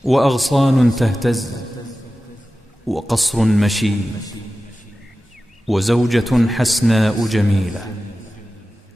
وأغصان تهتز وقصر مشيد وزوجة حسناء جميلة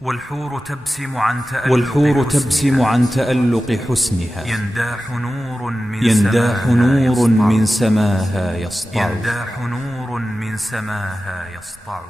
والحور تبسم عن تألق والحور حسنها. تبسم عن تألق حسنها ينداح نور من ينداح سماها نور. من سماها يسطع ينداح نور من سماها يسطع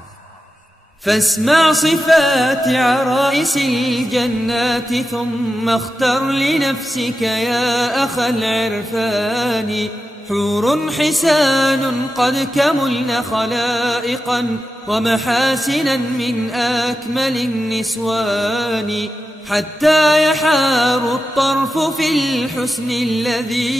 فاسمع صفات عرائس الجنات ثم اختر لنفسك يا أخا العرفان. حور حسان قد كملن خلائقا ومحاسنا من أكمل النسوان. حتى يحار الطرف في الحسن الذي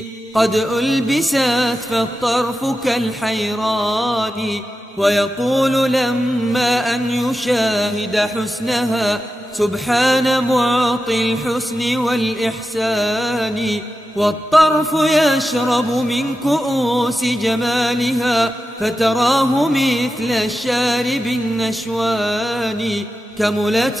قد ألبست فالطرف كالحيران. ويقول لما أن يشاهد حسنها سبحان معطي الحسن والإحسان والطرف يشرب من كؤوس جمالها فتراه مثل الشارب النشوان كملت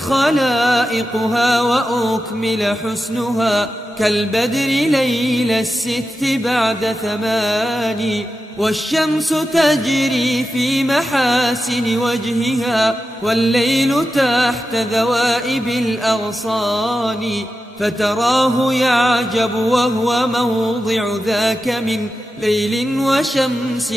خلائقها وأكمل حسنها كالبدر ليل الست بعد ثمان. والشمس تجري في محاسن وجهها والليل تحت ذوائب الأغصان فتراه يعجب وهو موضع ذاك من ليل وشمس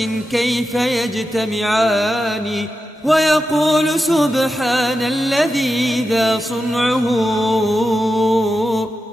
كيف يجتمعان. ويقول سبحان الذي ذا صنعه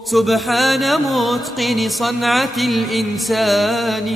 سبحان متقن صنعة الإنسان.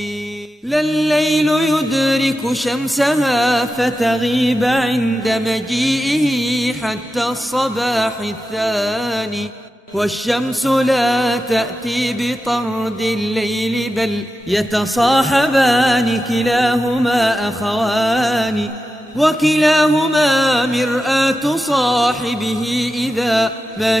لا الليل يدرك شمسها فتغيب عند مجيئه حتى الصباح الثاني. والشمس لا تأتي بطرد الليل بل يتصاحبان كلاهما أخوان. وكلاهما مرآة صاحبه إذا ما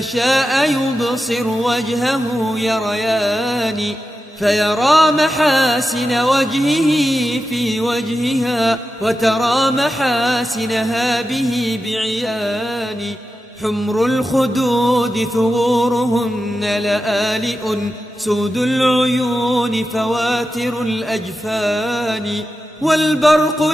شاء يبصر وجهه يريان. فيرى محاسن وجهه في وجهها وترى محاسنها به بعيان. حمر الخدود ثغورهن لآلئ سود العيون فواتر الأجفان. والبرق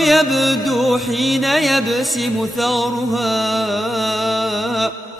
يبدو حين يبسم ثغرها.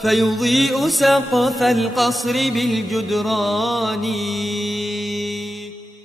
فيضيء سقف القصر بالجدران.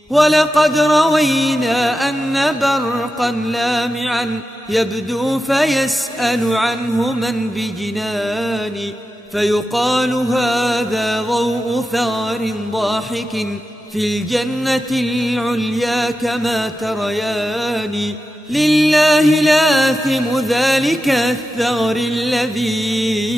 ولقد روينا أن برقا لامعا يبدو فيسأل عنه من بجنان. فيقال هذا ضوء ثار ضاحك في الجنة العليا كما تريان. لله لاثم ذلك الثغر الذي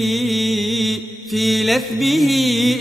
في لثبه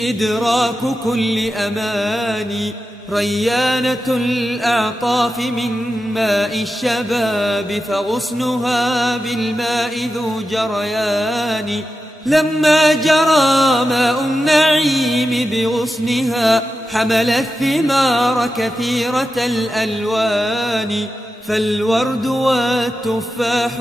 إدراك كل أمان ريانة الأعطاف من ماء الشباب فغصنها بالماء ذو جريان لما جرى ماء النعيم بغصنها حمل الثمار كثيرة الألوان فالورد والتفاح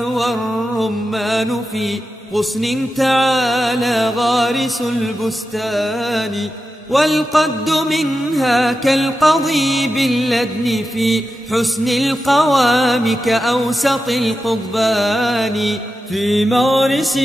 والرمان في غصن تعالى غارس البستان والقد منها كالقضيب اللدن في حسن القوام كأوسط القضبان. في مغرس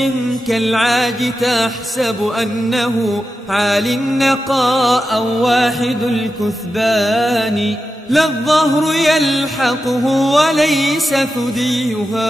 كالعاج تحسب أنه عال النقاء واحد الكثبان. لا الظهر يلحقه وليس ثديها.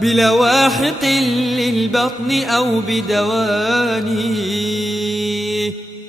بلواحق للبطن أو بدواني.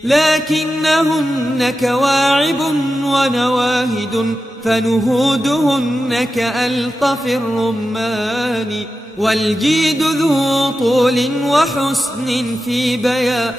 لكنهن كواعب ونواهد فنهودهن كألطف الرمان. والجيد ذو طول وحسن في بياض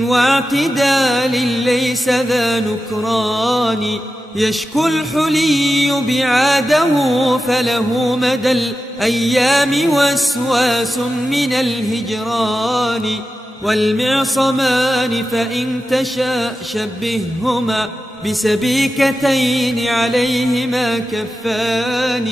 واعتدال ليس ذا نكران. يشكو الحلي بعاده فله مدى الأيام وسواس من الهجران. والمعصمان فإن تشاء شبههما بسبيكتين عليهما كفان.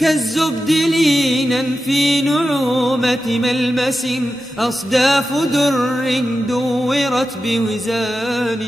كالزبد لينا في نعومة ملمس أصداف در دورت بوزان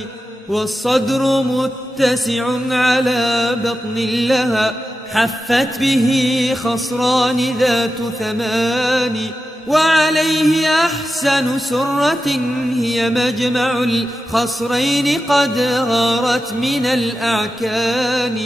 والصدر متسع على بطن لها حفت به خصران ذات ثمان. وعليه أحسن سرة هي مجمع الخصرين قد غارت من الأعكان.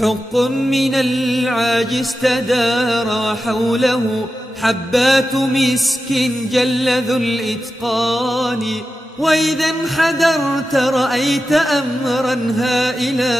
حق من العاج استدار حوله حبات مسك جل ذو الإتقان. وإذا انحدرت رأيت أمرا هائلا.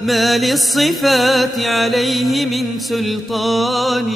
ما للصفات عليه من سلطان.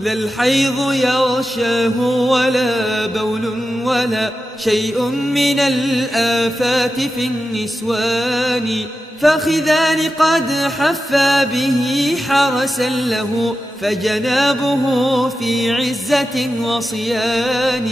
لا الحيض يغشاه ولا بول ولا شيء من الآفات في النسوان. فخذان قد حفى به حرسا له فجنابه في عزة وصيان.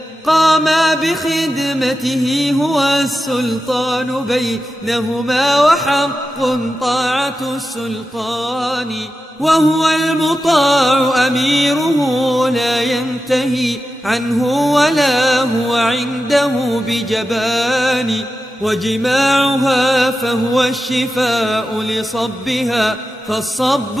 قاما بخدمته هو السلطان بينهما وحق طاعة السلطان. وهو المطاع أميره لا ينتهي عنه ولا هو عنده بجبان. وجماعها فهو الشفاء لصبها فالصب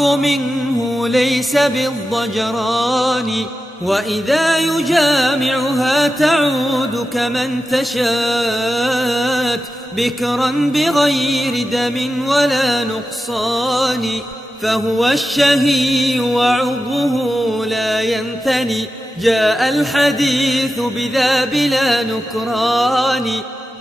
منه ليس بالضجران. وإذا يجامعها تعود كمن تشات بكرا بغير دم ولا نقصان. فهو الشهي وعضه لا ينثني جاء الحديث بذا بلا نكران.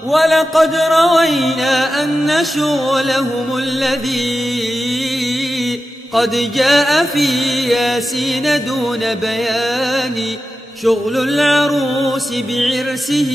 ولقد روينا أن شغلهم الذي قد جاء في ياسين دون بيان. شغل العروس بعرسه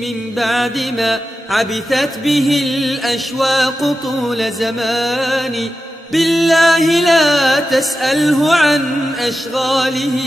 من بعد ما عبثت به الأشواق طول زمان. بالله لا تسأله عن أشغاله.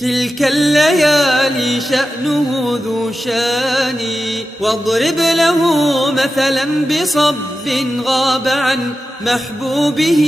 تلك الليالي شأنه ذو شان واضرب له مثلا بصب غاب عن محبوبه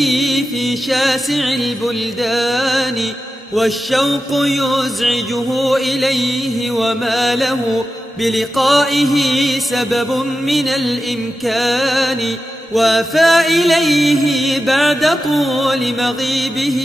في شاسع البلدان والشوق يزعجه إليه وما له بلقائه سبب من الإمكان وافى إليه بعد طول مغيبه.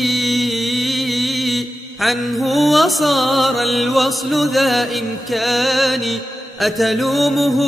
عنه وصار الوصل ذا إمكان أتلومه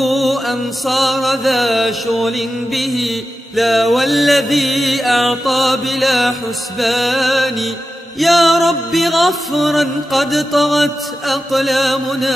أم صار ذا شغل به؟ لا والذي أعطى بلا حسبان. يا رب غفرا قد طغت أقلامنا.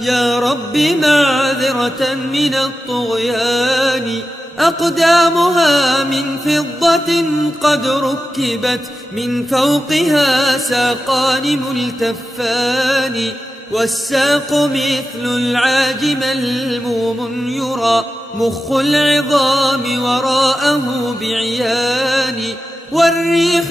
يا رب معذرة من الطغيان. أقدامها من فضة قد ركبت من فوقها ساقان ملتفان والساق مثل العاج ملموم يرى مخ العظام وراءه بعيان والريح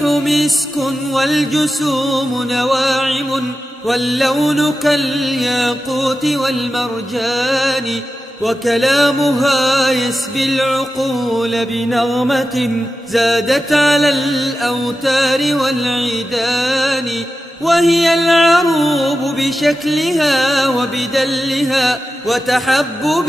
مسك والجسوم نواعم واللون كالياقوت والمرجان. وكلامها يسبي العقول بنغمة زادت على الأوتار والعيدان وهي العروب بشكلها وبدلها وتحبب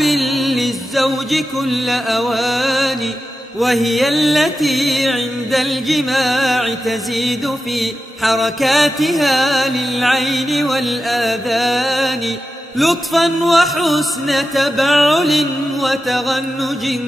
للزوج كل أوان وهي التي عند الجماع تزيد في حركاتها للعين والآذان. لطفا وحسن تبعل وتغنج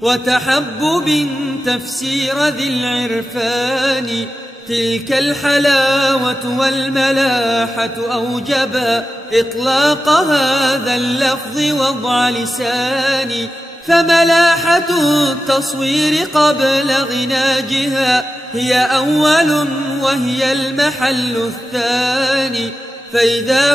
وتحبب تفسير ذي العرفان تلك الحلاوة والملاحة أوجبا إطلاق هذا اللفظ وضع لساني فملاحة التصوير قبل غناجها هي أول وهي المحل الثاني فإذا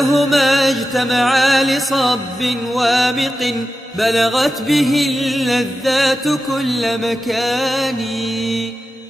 هما اجتمعا لصب وامق بلغت به اللذات كل مكان.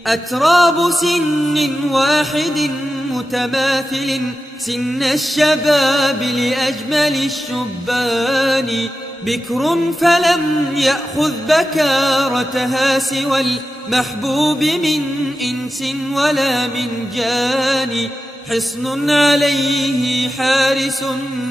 أتراب سن واحد متماثل سن الشباب لأجمل الشبان. بكر فلم يأخذ بكارتها سوى المحبوب من إنس ولا من جان. حصن عليه حارس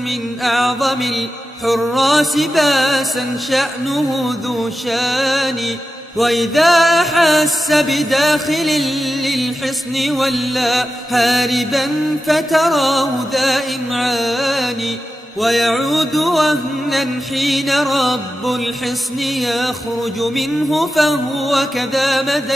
من أعظم الحراس باسا شأنه ذو شان. وإذا أحس بداخل للحصن ولا هاربا فتراه ذا إمعان. ويعود وهنا حين رب الحصن يخرج منه فهو كذا مدى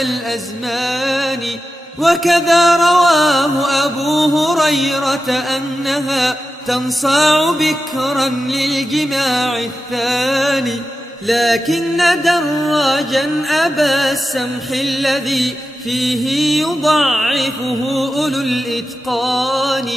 الأزمان. وكذا رواه أبو هريرة أنها تنصاع بكرا للجماع الثاني لكن دراجا أبا السمح الذي فيه يضعفه أولو الإتقان.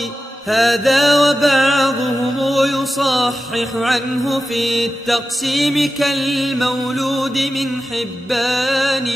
هذا وبعضهم يصحح عنه في التقسيم كالمولود من حبان.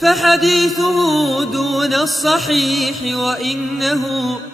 فحديثه دون الصحيح وإنه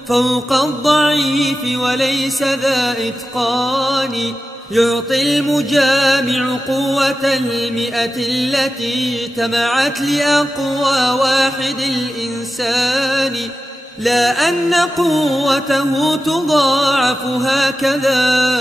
فوق الضعيف وليس ذا إتقان. يعطي المجامع قوة المئة التي اجتمعت لأقوى واحد الإنسان. لا أن قوته تضاعف هكذا.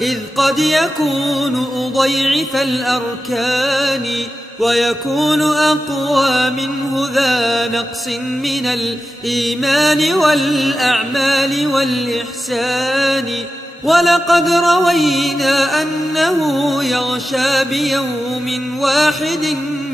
إذ قد يكون أضيعف الأركان. ويكون أقوى منه ذا نقص من الإيمان والأعمال والإحسان. ولقد روينا أنه يغشى بيوم واحد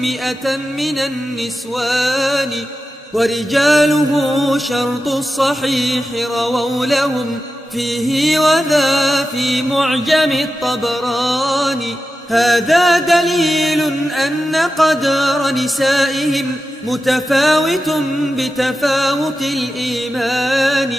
مئة من النسوان. ورجاله شرط الصحيح رووا لهم فيه وذا في معجم الطبراني هذا دليل أن قدر نسائهم متفاوت بتفاوت الإيمان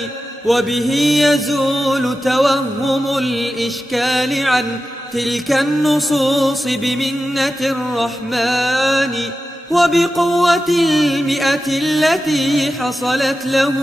وبه يزول توهم الإشكال عن تلك النصوص بمنة الرحمن وبقوة المئة التي حصلت له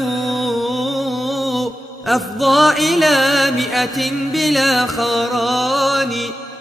أفضى إلى مئة بلا خران.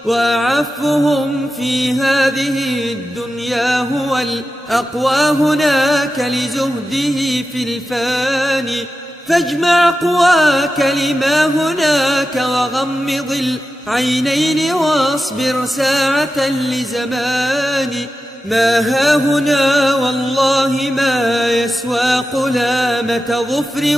وأعفهم في هذه الدنيا هو الأقوى هناك لزهده في الفاني فاجمع قواك لما هناك وغمض العينين واصبر ساعة لزمان. ما ها هنا والله ما يسوى قلامة ظفر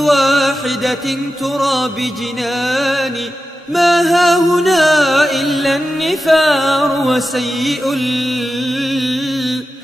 واحدة ترى بجنان. ما ها هنا إلا النفار وسيء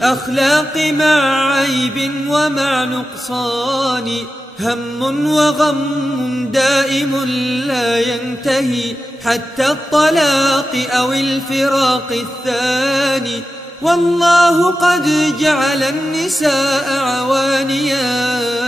الأخلاق مع عيب ومع نقصان هم وغم دائم لا ينتهي حتى الطلاق أو الفراق الثاني. والله قد جعل النساء عوانيان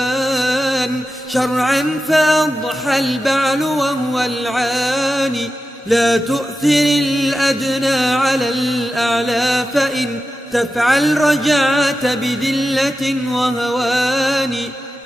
شرعا فأضحى البعل وهو العاني. لا تؤثر الأدنى على الأعلى فإن تفعل رجعت بذلة وهوان.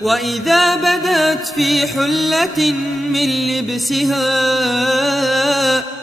وإذا بدت في حلة من لبسها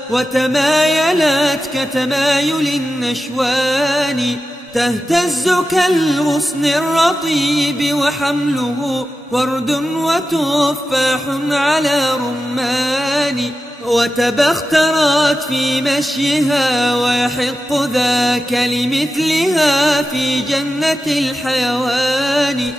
وتمايلت كتمايل النشوان. تهتز كالغصن الرطيب وحمله ورد وتفاح على رمان وتبخترت في مشيها ويحق ذاك لمثلها في جنة الحيوان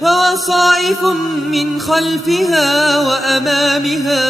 ووصائف من خلفها وأمامها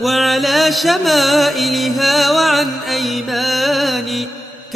وعلى شمائلها وعن أيمان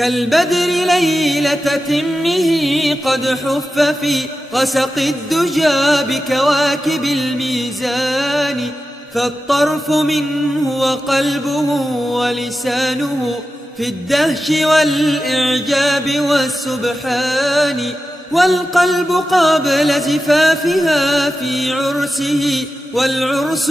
كالبدر ليلة تمه قد حف في غسق الدجى بكواكب الميزان فالطرف منه وقلبه ولسانه في الدهش والإعجاب والسبحان والقلب قبل زفافها في عرسه والعرس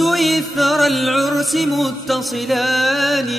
إثر العرس متصلان.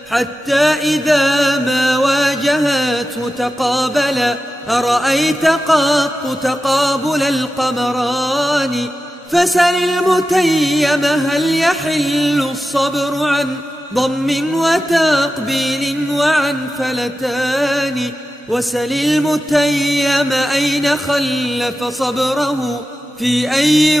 حتى إذا ما واجهته تقابلا أرأيت قط تقابل القمران؟ فسل المتيم هل يحل الصبر عن ضم وتقبيل وعن فلتان؟ وسل المتيم أين خلف صبره؟ في أي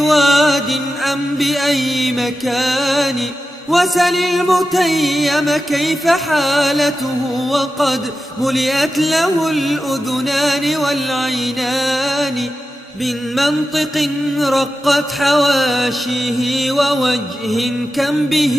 واد أم بأي مكان؟ وسل المتيم كيف حالته وقد ملئت له الأذنان والعينان من منطق رقت حواشيه ووجه كم به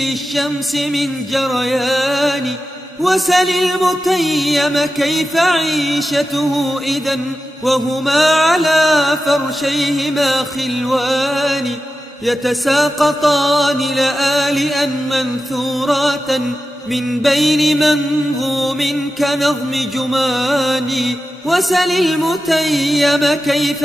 للشمس من جريان وسل المتيم كيف عيشته إذا وهما على فرشيهما خلوان يتساقطان لآلئا منثورات من بين منظوم كنظم جمان. وسل المتيم كيف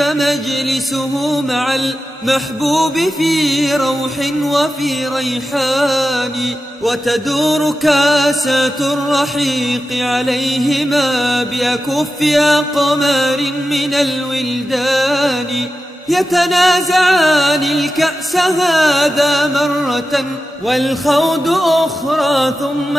مجلسه مع المحبوب في روح وفي ريحان. وتدور كاسات الرحيق عليهما بأكف أقمار من الولدان. يتنازعان الكأس هذا مرة والخوض أخرى ثم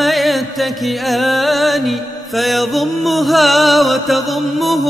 يتكئان فيضمها وتضمه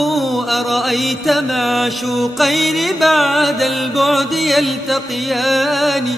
أرأيت معشوقين بعد البعد يلتقيان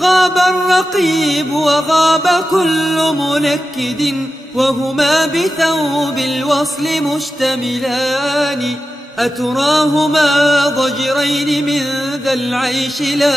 غاب الرقيب وغاب كل منكد وهما بثوب الوصل مشتملان أتراهما ضجرين من ذا العيش لا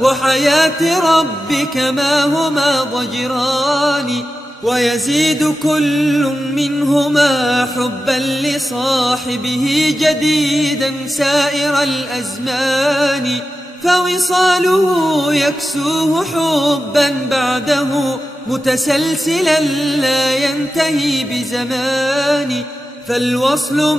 وحياة ربك ما هما ضجران ويزيد كل منهما حبا لصاحبه جديدا سائر الأزمان فوصاله يكسوه حبا بعده متسلسلا لا ينتهي بزمان فالوصل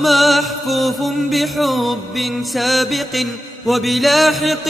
محفوف بحب سابق وبلاحق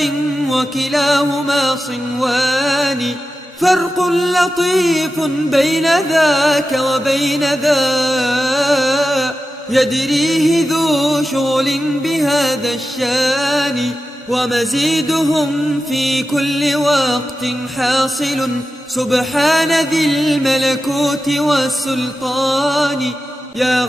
وكلاهما صنوان. فرق لطيف بين ذاك وبين ذا. يدريه ذو شغل بهذا الشان. ومزيدهم في كل وقت حاصل. سبحان ذي الملكوت والسلطان. يا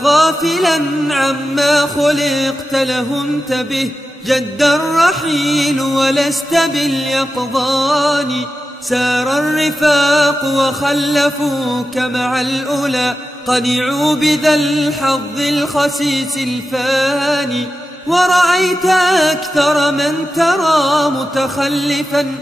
غافلا عما خلقت له انتبه جد الرحيل ولست باليقظان. سار الرفاق وخلفوك مع الأولى قنعوا بذا الحظ الخسيس الفاني. ورأيت أكثر من ترى متخلفا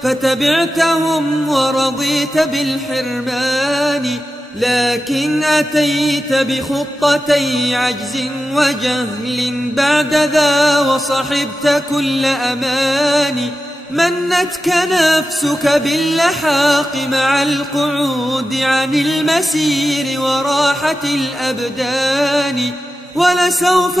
فتبعتهم ورضيت بالحرمان. لكن أتيت بخطتي عجز وجهل بعد ذا وصحبت كل أمان منتك نفسك باللحاق مع القعود عن المسير وراحة الأبدان ولسوف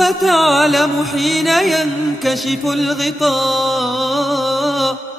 تعلم حين ينكشف الغطاء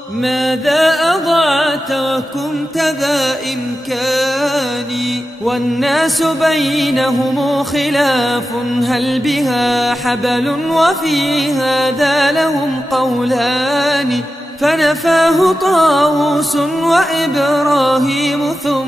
ماذا أضعت وكنت ذا إمكاني والناس بينهم خلاف هل بها حبل وفي هذا لهم قولان؟ فنفاه طاووس وإبراهيم ثم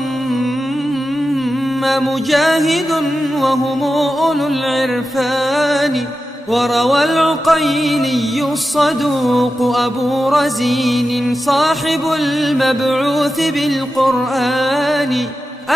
مجاهد وهم أولو العرفان. وروى العقيلي الصدوق أبو رزين صاحب المبعوث بالقرآن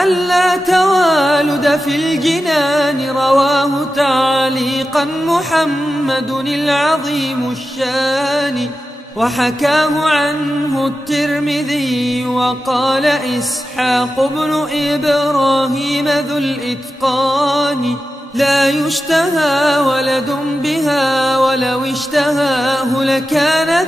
ألا توالد في الجنان رواه تعليقا محمد العظيم الشان وحكاه عنه الترمذي وقال إسحاق بن إبراهيم ذو الإتقان لا يشتهى ولد بها ولو اشتهاه لكان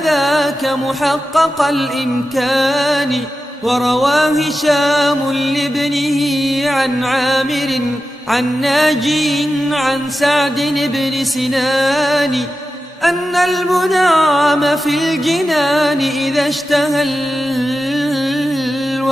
ذاك محقق الإمكان ورواه هشام لابنه عن عامر عن ناجي عن سعد بن سنان أن المنعم في الجنان إذا اشتهى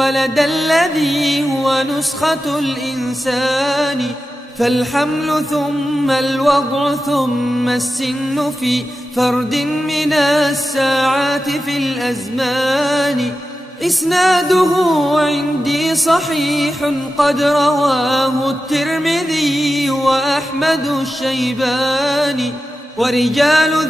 الولد الذي هو نسخة الإنسان فالحمل ثم الوضع ثم السن في فرد من الساعات في الأزمان. إسناده عندي صحيح قد رواه الترمذي وأحمد الشيباني ورجال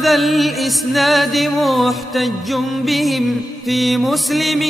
ذا الإسناد محتج بهم في مسلم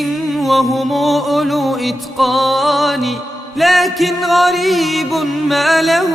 وهم أولو إتقان. لكن غريب ما له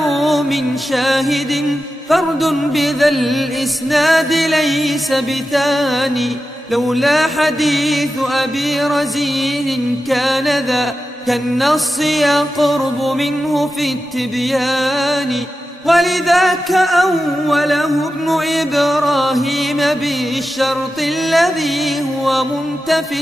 من شاهد فرد بذا الإسناد ليس بثاني لولا حديث أبي رزين كان ذا كالنص يقرب منه في التبيان ولذاك أوله ابن إبراهيم بالشرط الذي هو منتفي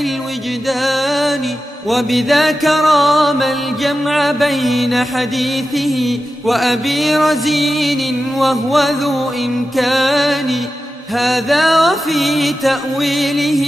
الوجدان وبذاك رام الجمع بين حديثه وأبي رزين وهو ذو إمكان. هذا وفي تأويله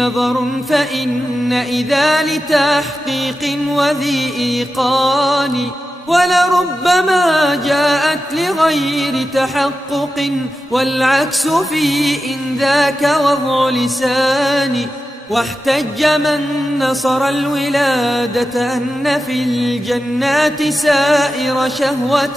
نظر فإن إذا لتحقيق وذي إيقان. ولربما جاءت لغير تحقق والعكس في إن ذاك وضع لسان. واحتج من نصر الولادة أن في الجنات سائر شهوة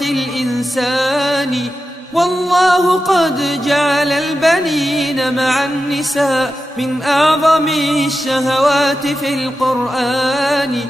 الإنسان. والله قد جعل البنين مع النساء من أعظم الشهوات في القرآن.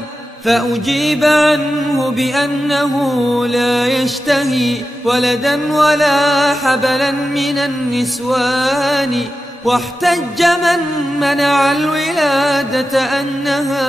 فأجيب عنه بأنه لا يشتهي ولدا ولا حبلا من النسوان. واحتج من منع الولادة أنها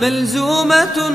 ملزومة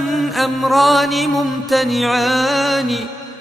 أمران ممتنعان.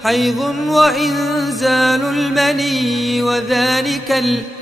حيض وإنزال المني وذلك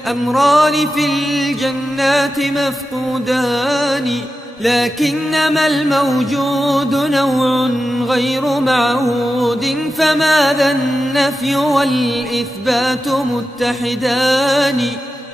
الأمران في الجنات مفقودان. لكنما الموجود نوع غير معهود فماذا النفي والإثبات متحدان؟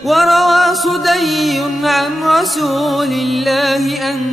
وروى صدي عن رسول الله أن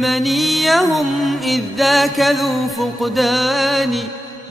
منيهم إذ ذاك ذو فقدان.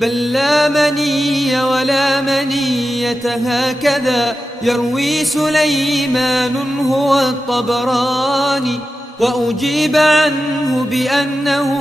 بل لا مني ولا منية هكذا يروي سليمان هو الطبراني وأجيب عنه بأنه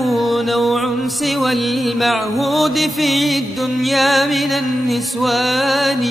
نوع سوى المعهود في الدنيا من النسوان.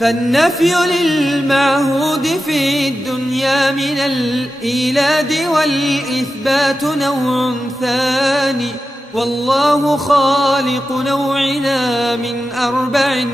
فالنفي للمعهود في الدنيا من الإيلاد والإثبات نوع ثاني. والله خالق نوعنا من أربع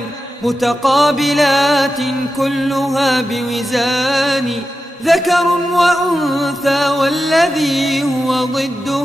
متقابلات كلها بوزان ذكر وأنثى والذي هو ضده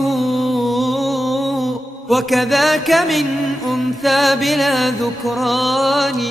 وكذاك من أنثى بلا ذكران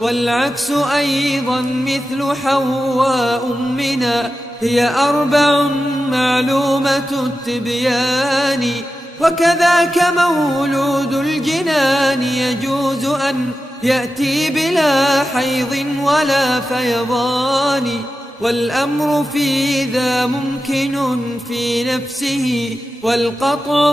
والعكس أيضا مثل حواء منا هي أربع معلومة التبيان. وكذاك مولود الجنان يجوز أن يأتي بلا حيض ولا فيضان والأمر في ذا ممكن في نفسه والقطع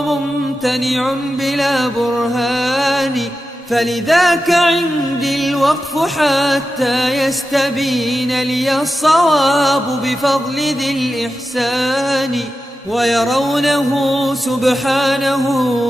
ممتنع بلا برهان. فلذاك عندي الوقف حتى يستبين لي الصواب بفضل ذي الإحسان. ويرونه سبحانه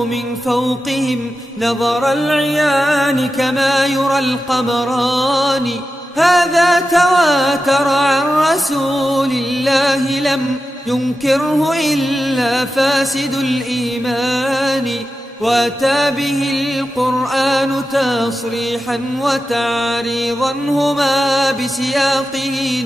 من فوقهم نظر العيان كما يرى القمران. هذا تواتر عن رسول الله لم ينكره إلا فاسد الإيمان. وأتى به القرآن تصريحا وتعريضا هما بسياقه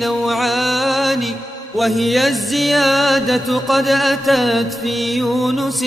نوعان. وهي الزيادة قد أتت في يونس.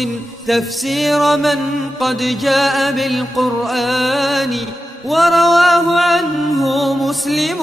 تفسير من قد جاء بالقرآن ورواه عنه مسلم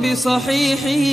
بصحيحه.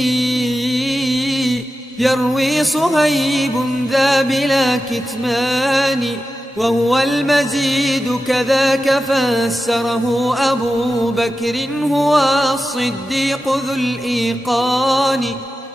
يروي صهيب ذا بلا كتمان وهو المزيد كذاك فسره أبو بكر هو الصديق ذو الإيقان.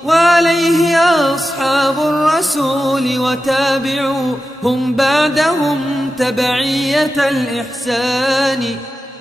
وعليه أصحاب الرسول وتابعوا هم بعدهم تبعية الإحسان.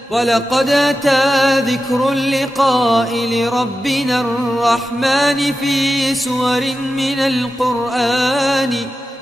ولقد أتى ذكر اللقاء لربنا الرحمن في سور من القرآن.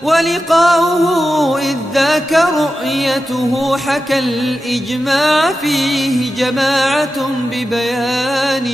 ولقاؤه إذ ذاك رؤيته حكى الإجماع فيه جماعة ببيان.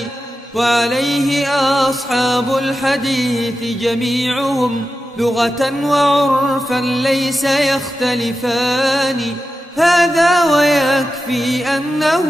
وعليه أصحاب الحديث جميعهم لغة وعرفا ليس يختلفان. هذا ويكفي أنه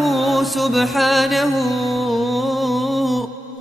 سبحانه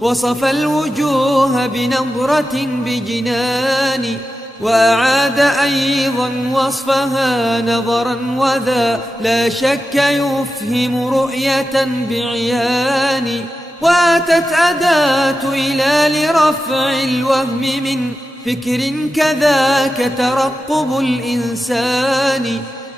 وصف الوجوه بنظرة بجنان وأعاد أيضا وصفها نظرا وذا لا شك يفهم رؤية بعيان. واتت أداة إلى لرفع الوهم من فكر كذاك ترقب الإنسان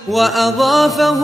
وأضافه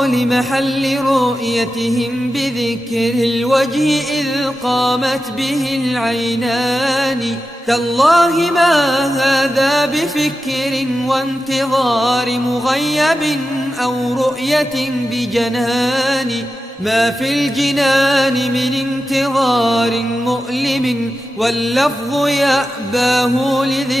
لمحل رؤيتهم بذكر الوجه إذ قامت به العينان. تالله ما هذا بفكر وانتظار مغيب أو رؤية بجنان. ما في الجنان من انتظار مؤلم واللفظ يأباه لذي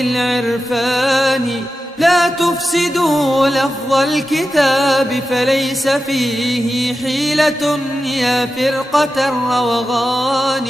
العرفان. لا تفسدوا لفظ الكتاب فليس فيه حيلة يا فرقة الروغان.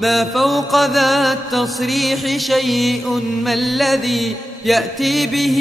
ما فوق ذا التصريح شيء ما الذي يأتي به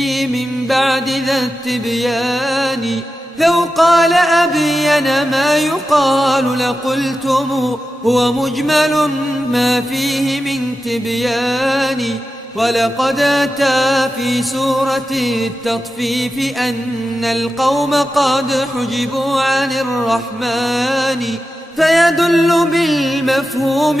من بعد ذا التبيان. لو قال أبين ما يقال لقلتم هو مجمل ما فيه من تبيان. ولقد أتى في سورة التطفيف أن القوم قد حجبوا عن الرحمن. فيدل بالمفهوم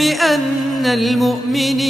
أن المؤمنين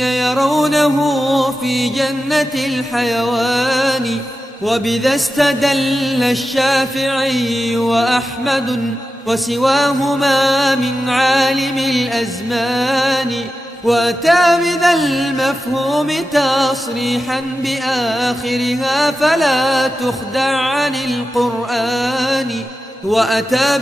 يرونه في جنة الحيوان. وبذا استدل الشافعي وأحمد وسواهما من عالم الأزمان وأتى بذا المفهوم تصريحا بآخرها فلا تخدع عن القرآن وأتى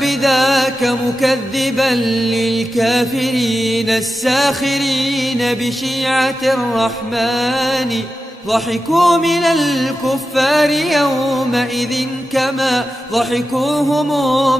بذاك مكذبا للكافرين الساخرين بشيعة الرحمن ضحكوا من الكفار يومئذ كما ضحكوهم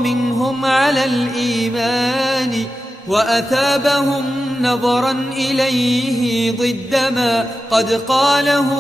منهم على الإيمان وأثابهم نظرا إليه ضد ما قد قاله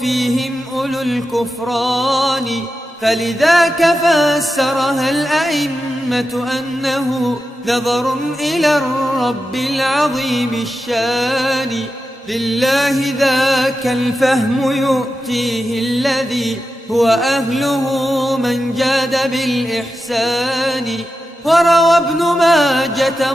فيهم أولو الكفران فلذاك فسرها الأئمة أنه نظر إلى الرب العظيم الشان لله ذاك الفهم يؤتيه الذي هو أهله من جاد بالإحسان. وروى ابن ماجة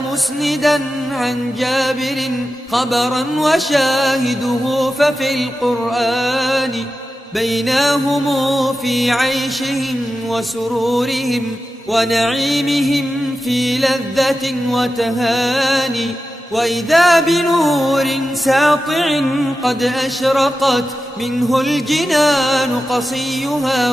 مسندا عن جابر خبرا وشاهده ففي القرآن. بيناهم في عيشهم وسرورهم ونعيمهم في لذة وتهاني. وإذا بنور ساطع قد أشرقت منه الجنان قصيها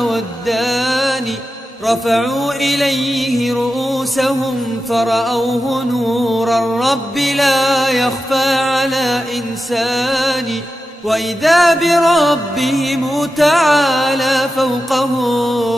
والداني رفعوا إليه رؤوسهم فرأوه نور الرب لا يخفى على إنسان وإذا بربهم تعالى فوقهم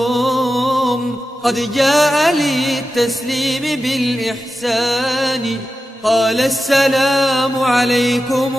قد جاء للتسليم بالإحسان قال السلام عليكم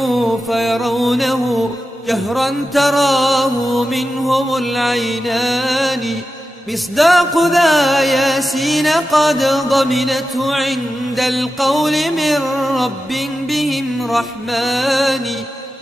فيرونه جهرا تراه منهم العينان مصداق ذا ياسين قد ضمنته عند القول من رب بهم رحمن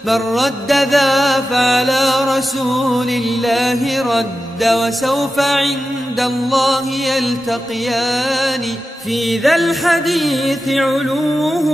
من رد ذا فعلى رسول الله رد وسوف عند الله يلتقيان. في ذا الحديث علوه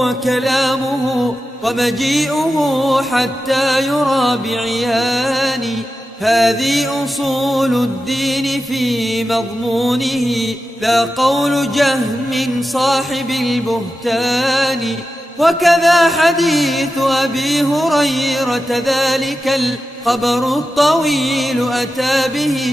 وكلامه ومجيئه حتى يرى بعيان. هذه أصول الدين في مضمونه. ذا قول جهم صاحب البهتان. وكذا حديث أبي هريرة ذلك الخبر الطويل أتى به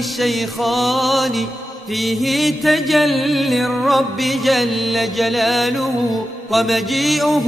الشيخان. فيه تجلي الرب جل جلاله ومجيئه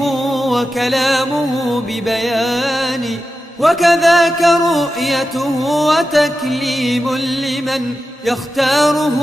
وكلامه ببيان. وكذاك رؤيته وتكليم لمن يختاره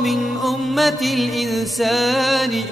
من أمة الإنسان.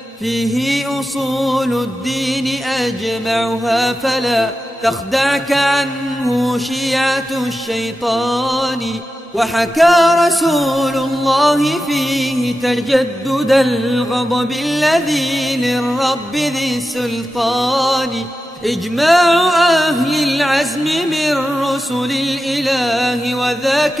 فيه أصول الدين أجمعها فلا تخدعك عنه شيعة الشيطان وحكى رسول الله فيه تجدد الغضب الذي للرب ذي السلطان إجماع أهل العزم من رسل الإله وذاك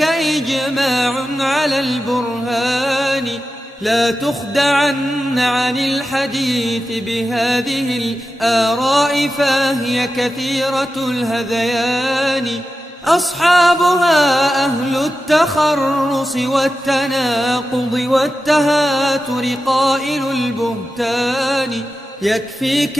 إجماع على البرهان. لا تخدعن عن الحديث بهذه الآراء فهي كثيرة الهذيان. أصحابها أهل التخرص والتناقض والتهاتر قائل البهتان. يكفيك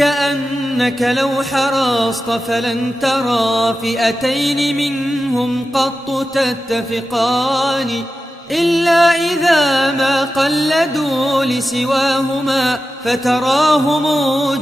أنك لو حرصت فلن ترى فئتين منهم قط تتفقان. إلا إذا ما قلدوا لسواهما فتراهم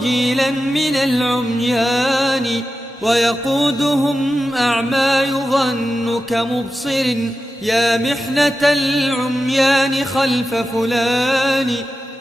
جيلا من العميان ويقودهم أعمى يظن كمبصر يا محنة العميان خلف فلان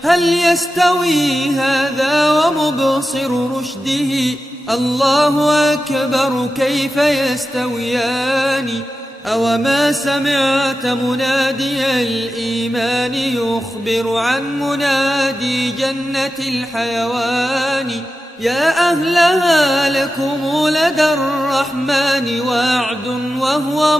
هل يستوي هذا ومبصر رشده الله أكبر كيف يستويان أوما سمعت منادي الإيمان يخبر عن منادي جنة الحيوان يا أهلها لكم لدى الرحمن وعد وهو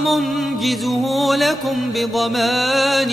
منجزه لكم بضمان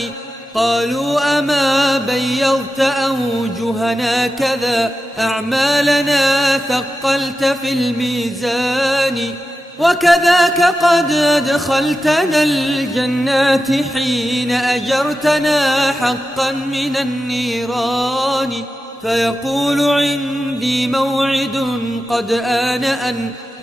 قالوا أما بيضت أوجهنا كذا أعمالنا ثقلت في الميزان وكذاك قد أدخلتنا الجنات حين أجرتنا حقا من النيران. فيقول عندي موعد قد آن أن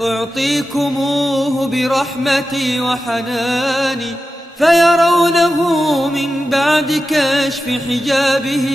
أعطيكموه برحمتي وحناني فيرونه من بعد كشف حجابه.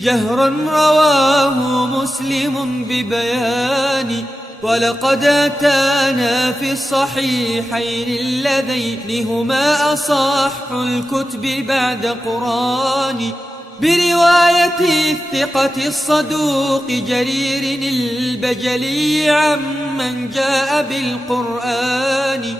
جهرا رواه مسلم ببيان. ولقد أتانا في الصحيحين اللذين هما أصح الكتب بعد قرآن برواية الثقة الصدوق جرير البجلي عمن جاء بالقرآن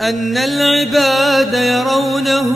أن العباد يرونه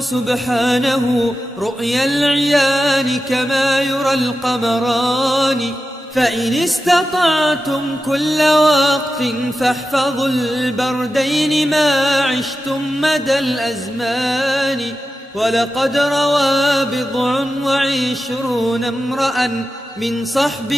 سبحانه رؤيا العيان كما يرى القمران فإن استطعتم كل وقت فاحفظوا البردين ما عشتم مدى الأزمان ولقد روى بضع وعشرون امرأ من صحب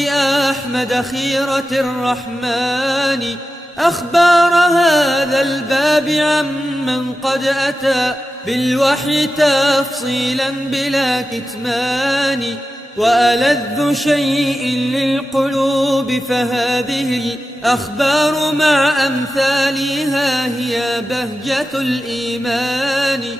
أحمد خيرة الرحمن. أخبار هذا الباب عمن قد أتى بالوحي تفصيلا بلا كتمان. وألذ شيء للقلوب فهذه الأخبار مع أمثالها هي بهجة الإيمان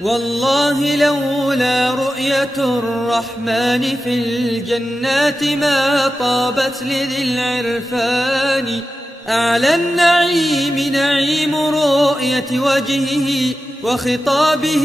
والله لولا رؤية الرحمن في الجنات ما طابت لذي العرفان أعلى النعيم نعيم رؤية وجهه وخطابه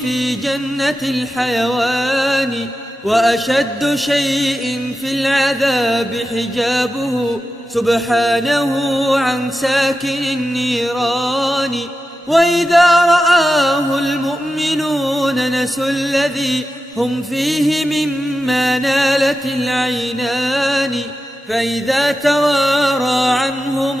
في جنة الحيوان وأشد شيء في العذاب حجابه. سبحانه عن ساكن النيران. وإذا رآه المؤمنون نسوا الذي هم فيه مما نالت العينان. فإذا توارى عنهم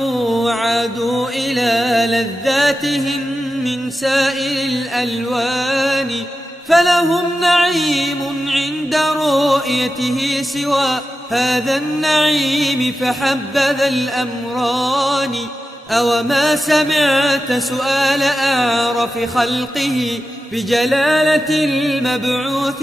عادوا إلى لذاتهم من سائر الألوان. فلهم نعيم عند رؤيته سوى هذا النعيم فحبذا الأمران. أو ما سمعت سؤال أعرف خلقه بجلالة المبعوث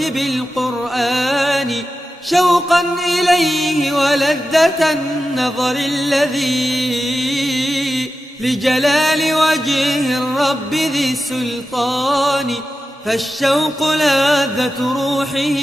بالقرآن. شوقا إليه ولذة النظر الذي لجلال وجه الرب ذي السلطان. فالشوق لذة روحه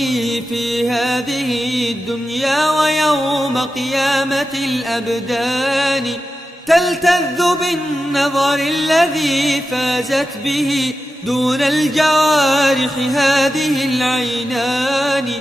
في هذه الدنيا ويوم قيامة الأبدان تلتذ بالنظر الذي فازت به دون الجوارح هذه العينان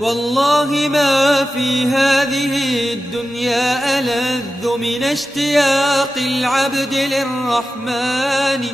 والله ما في هذه الدنيا ألذ من اشتياق العبد للرحمن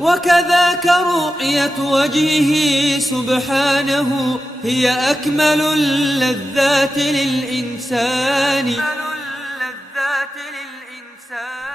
وكذاك رؤية وجهه سبحانه هي أكمل اللذات للإنسان.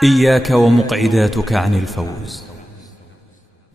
إياك ومقعداتك عن الفوز.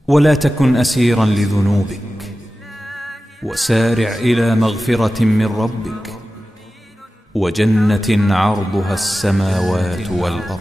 ولا تكن أسيرا لذنوبك. وسارع إلى مغفرة من ربك. وجنة عرضها السماوات والأرض.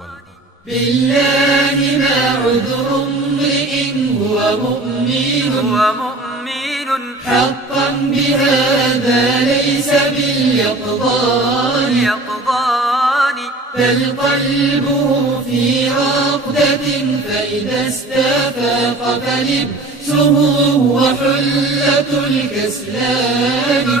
بالله ما عذر امرئ هو مؤمن. هو مؤمن. حقا بهذا ليس باليقظان. يقضان بل قلبه في رقدة فإذا استفاق فلبسه هو حلة الكسلان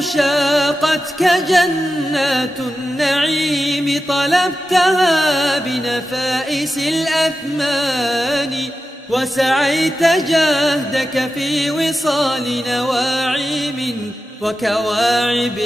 شاقتك جنات النعيم طلبتها بنفائس الأثمان وسعيت جهدك في وصال نواعم وكواعب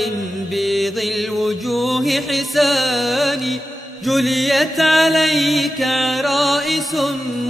بيض الوجوه حسان جليت عليك عرائس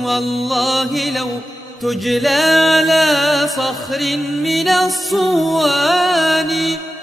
والله لو تجلى على صخر من الصوان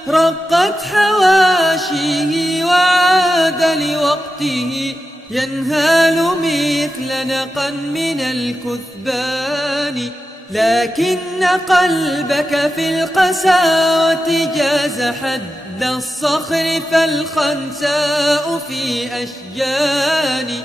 رقت حواشيه وعاد لوقته. ينهال مثل نقا من الكثبان لكن قلبك في القساوة جاز حد الصخر فالخنساء في أشجان.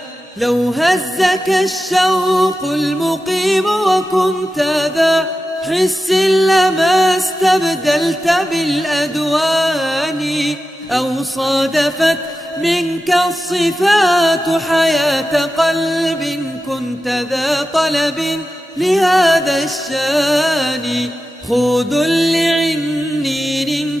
لو هزك الشوق المقيم وكنت ذا حس لما استبدلت بالأدوان أو صادفت منك الصفات حياة قلب كنت ذا طلب لهذا الشان خود لعنين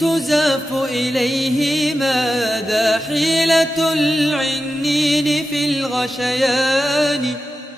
تزاف إليه ماذا حيلة العنين في الغشيان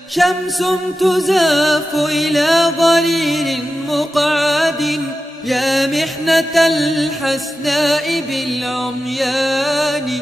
شمس تزاف إلى ضرير مقعد يا محنة الحسناء بالعميان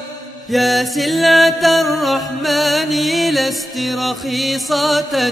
يا سلعة الرحمن لست رخيصة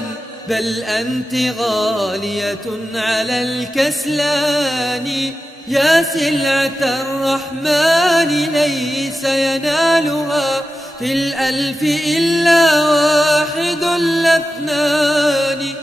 بل أنت غالية على الكسلان. يا سلعة الرحمن ليس ينالها في الألف إلا واحد الاثنان.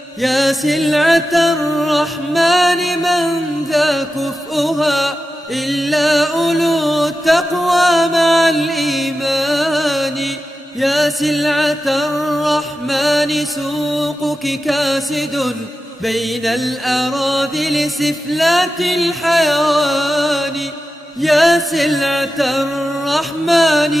يا سلعة الرحمن من ذا كفؤها إلا أولو التقوى مع الإيمان. يا سلعة الرحمن سوقك كاسد بين الأراذل سفلات الحيوان. يا سلعة الرحمن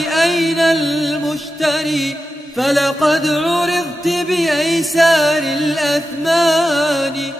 أين المشتري؟ فلقد عرضت بأيسار الأثمان.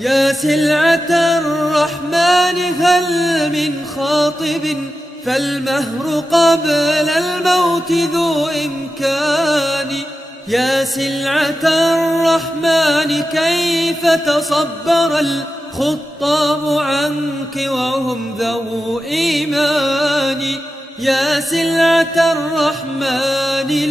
يا سلعة الرحمن هل من خاطب؟ فالمهر قبل الموت ذو إمكان يا سلعة الرحمن كيف تصبر الخطاب عنك وهم ذو إيمان يا سلعة الرحمن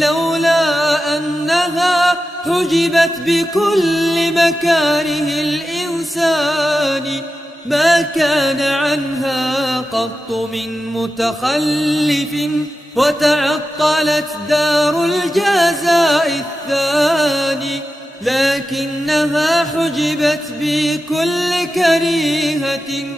لولا أنها حجبت بكل مكاره الإنسان ما كان عنها قط من متخلف وتعطلت دار الجزاء الثاني لكنها حجبت بكل كريهة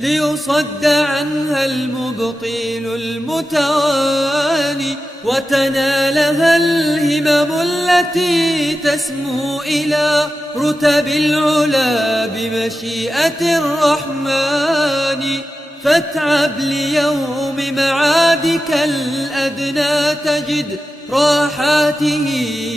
ليصد عنها المبطيل المتواني وتنالها الهمم التي تسمو إلى رتب العلا بمشيئة الرحمن. فاتعب ليوم معادك الأدنى تجد راحاته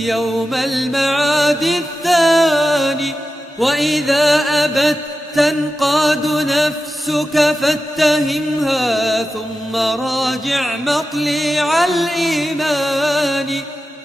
يوم المعاد الثاني. وإذا أبت تنقاد نفسك فاتهمها ثم راجع مطلع الإيمان.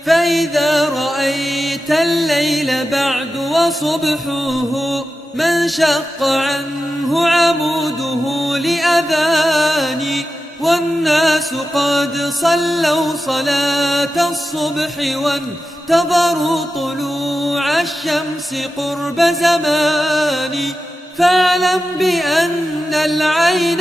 فإذا رأيت الليل بعد وصبحه من شق عنه عموده لأذان. والناس قد صلوا صلاة الصبح وانتظروا طلوع الشمس قرب زمان. فاعلم بأن العين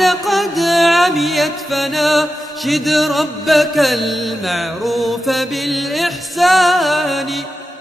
قد عميت فناشد ربك المعروف بالإحسان.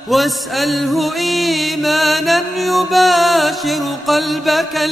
واسأله إيمانا يباشر قلبك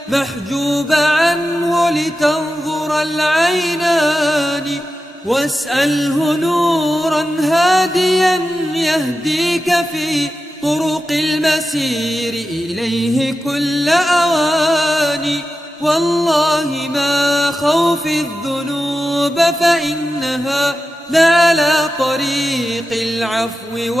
المحجوب عنه لتنظر العينان. واسأله نورا هاديا يهديك في طرق المسير إليه كل أواني. والله ما خوف الذنوب فإنها لعلى طريق العفو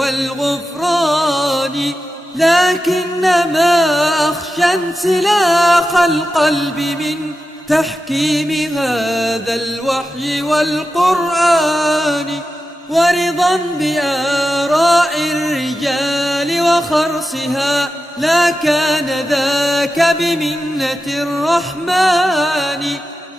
والغفران. لكنما أخشى انسلاخ القلب من تحكيم هذا الوحي والقرآن. ورضا بآراء الرجال وخرصها لا كان ذاك بمنة الرحمن.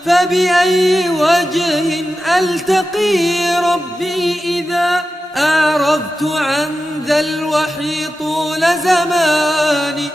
فبأي وجه ألتقي ربي إذا أعرضت عن ذا الوحي طول زماني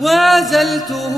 وعزلته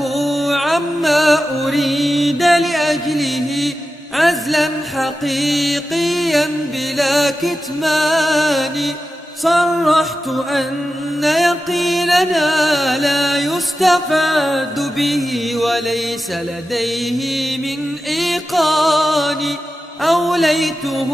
عما أريد لأجله. عزلا حقيقيا بلا كتمان. صرحت أن يقيننا لا يستفاد به وليس لديه من إيقان. أوليته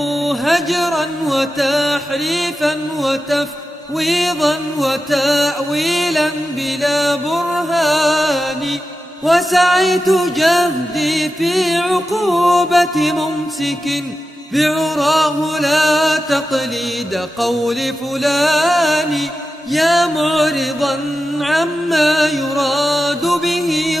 هجرا وتحريفا وتفويضا وتأويلا بلا برهان. وسعيت جهدي في عقوبة ممسك بعراه لا تقليد قول فلان يا معرضا عما يراد به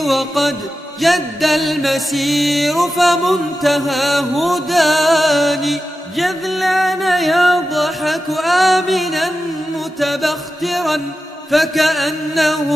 وقد جد المسير فمنتهاه داني جذلان يضحك آمنا متبخترا فكأنه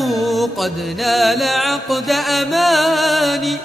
قد نال عقد أماني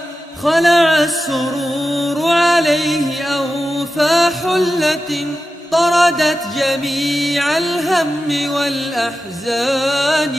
خلع السرور عليه أوفى حلة طردت جميع الهم والأحزان.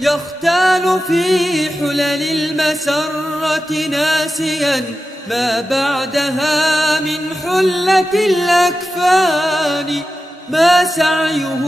يختال في حلل المسرة ناسيا ما بعدها من حلة الأكفان. ما سعيه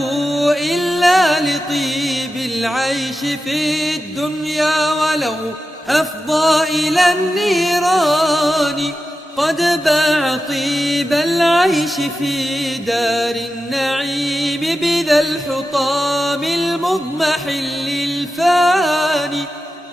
إلا لطيب العيش في الدنيا ولو أفضى إلى النيران. قد باع طيب العيش في دار النعيم بذا الحطام المضمحل الفاني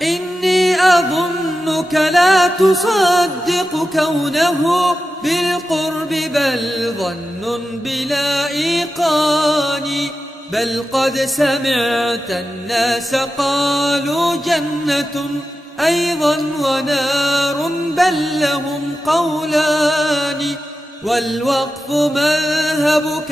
إني أظنك لا تصدق كونه بالقرب بل ظن بلا إيقان. بل قد سمعت الناس قالوا جنة أيضا ونار بل لهم قولان. والوقف مذهبك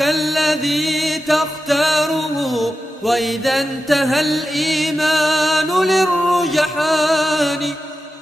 الذي تختاره وإذا انتهى الإيمان للرجحان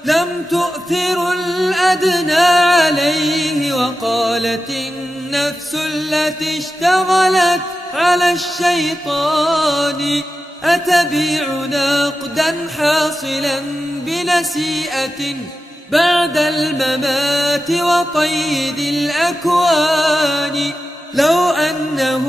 لم تؤثر الأدنى عليه وقالت النفس التي اشتغلت على الشيطان أتبيع نقدا حاصلا بنسيئة بعد الممات وقيد الأكوان لو أنه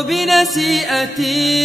بنسيئة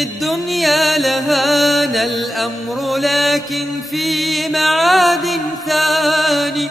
الدنيا لهان الأمر لكن في معاد ثاني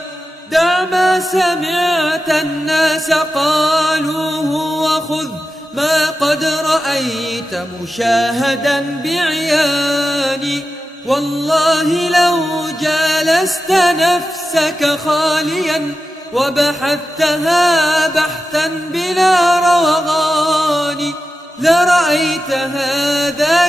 دع ما سمعت الناس قالوه وخذ ما قد رأيت مشاهدا بعياني. والله لو جالست نفسك خاليا وبحثتها بحثا بلا روغان. لرأيت هذا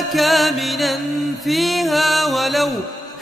كامنا فيها ولو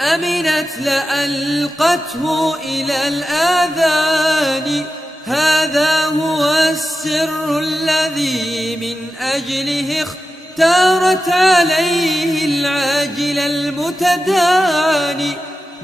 أمنت لألقته إلى الآذان. هذا هو السر الذي من أجله اختارت عليه العاجل المتداني.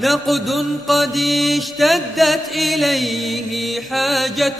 نقد قد اشتدت إليه حاجة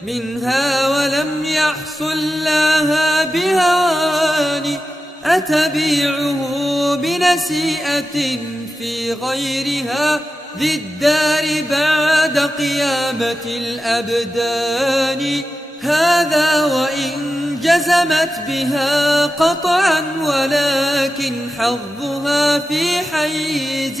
منها ولم يحصل لها بهوان أتبيعه بنسيئة في غيرها ذي الدار بعد قيامة الأبدان. هذا وإن جزمت بها قطعا ولكن حظها في حيز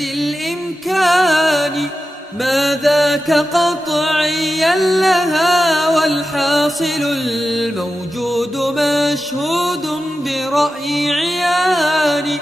الإمكان. ما ذاك قطعيا لها والحاصل الموجود مشهود برأي عيان.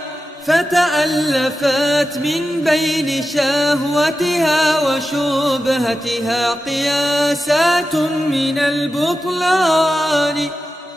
فتألفت من بين شهوتها وشبهتها قياسات من البطلان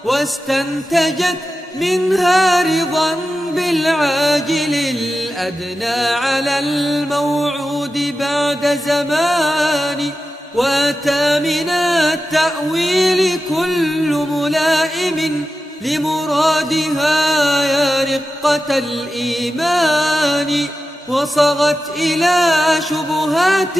واستنتجت منها رضا بالعاجل الأدنى على الموعود بعد زمان وأتى من التأويل كل ملائم لمرادها يا رقة الإيمان وصغت إلى شبهات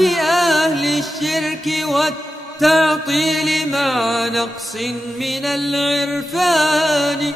أهل الشرك والتعطيل مع نقص من العرفان.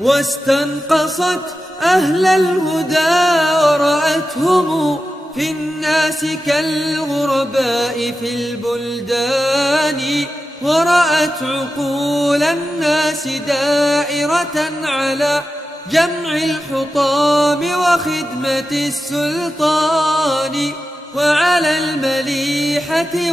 واستنقصت أهل الهدى ورأتهم في الناس كالغرباء في البلدان. ورأت عقول الناس دائرة على جمع الحطام وخدمة السلطان وعلى المليحة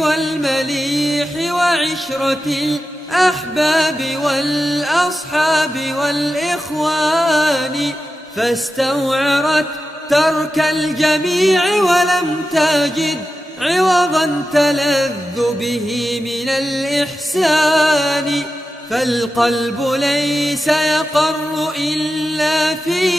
والمليح وعشرة الأحباب والأصحاب والإخوان فاستوعرت ترك الجميع ولم تجد عوضا تلذ به من الإحسان فالقلب ليس يقر إلا في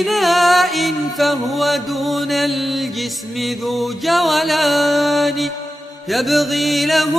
إناء فهو دون الجسم ذو جولان. يبغي له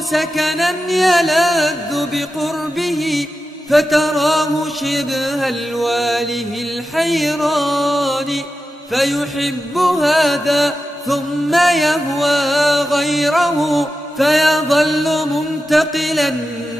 سكنا يلذ بقربه فتراه شبه الواله الحيران. فيحب هذا ثم يهوى غيره فيظل منتقلا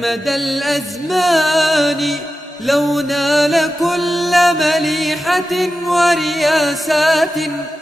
مدى الأزمان لو نال كل مليحة ورياسات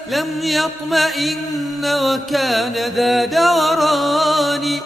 لم يطمئن وكان ذا دوران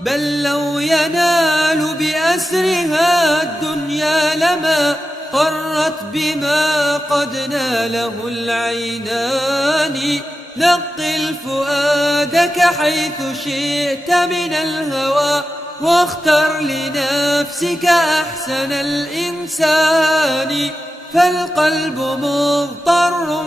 بل لو ينال بأسرها الدنيا لما قرت بما قد ناله العينان نقل فؤادك حيث شئت من الهوى واختر لنفسك أحسن الإنسان. فالقلب مضطر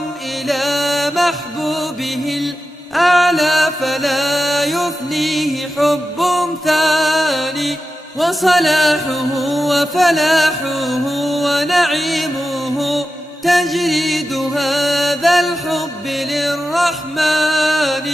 إلى محبوبه الأعلى فلا يفنيه حب ثاني. وصلاحه وفلاحه ونعيمه تجريد هذا الحب للرحمن؟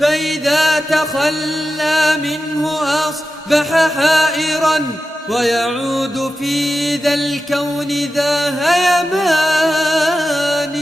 فإذا تخلى منه أصبح حائرا ويعود في ذا الكون ذا هيمان.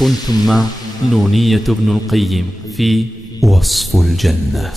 كنتم مع نونية بن القيم في وصف الجنة.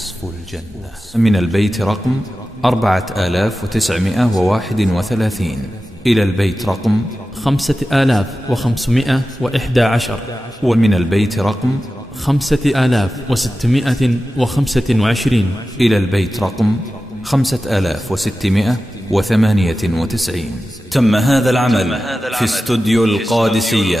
من البيت رقم 4931 إلى البيت. رقم خمسة آلاف وخمسمائة وإحدى عشر. ومن البيت رقم خمسة آلاف وستمائة وخمسة وعشرين. إلى البيت رقم خمسة آلاف وستمائة وثمانية وتسعين. تم هذا العمل في استوديو القادسية.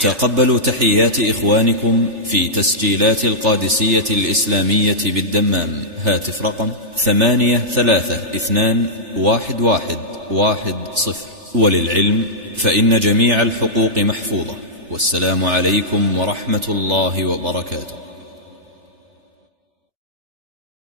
تقبلوا تحيات إخوانكم في تسجيلات القادسية الإسلامية بالدمام. هاتف رقم ثمانية ثلاثة اثنان واحد واحد واحد صفر. وللعلم فإن جميع الحقوق محفوظة والسلام عليكم ورحمة الله وبركاته.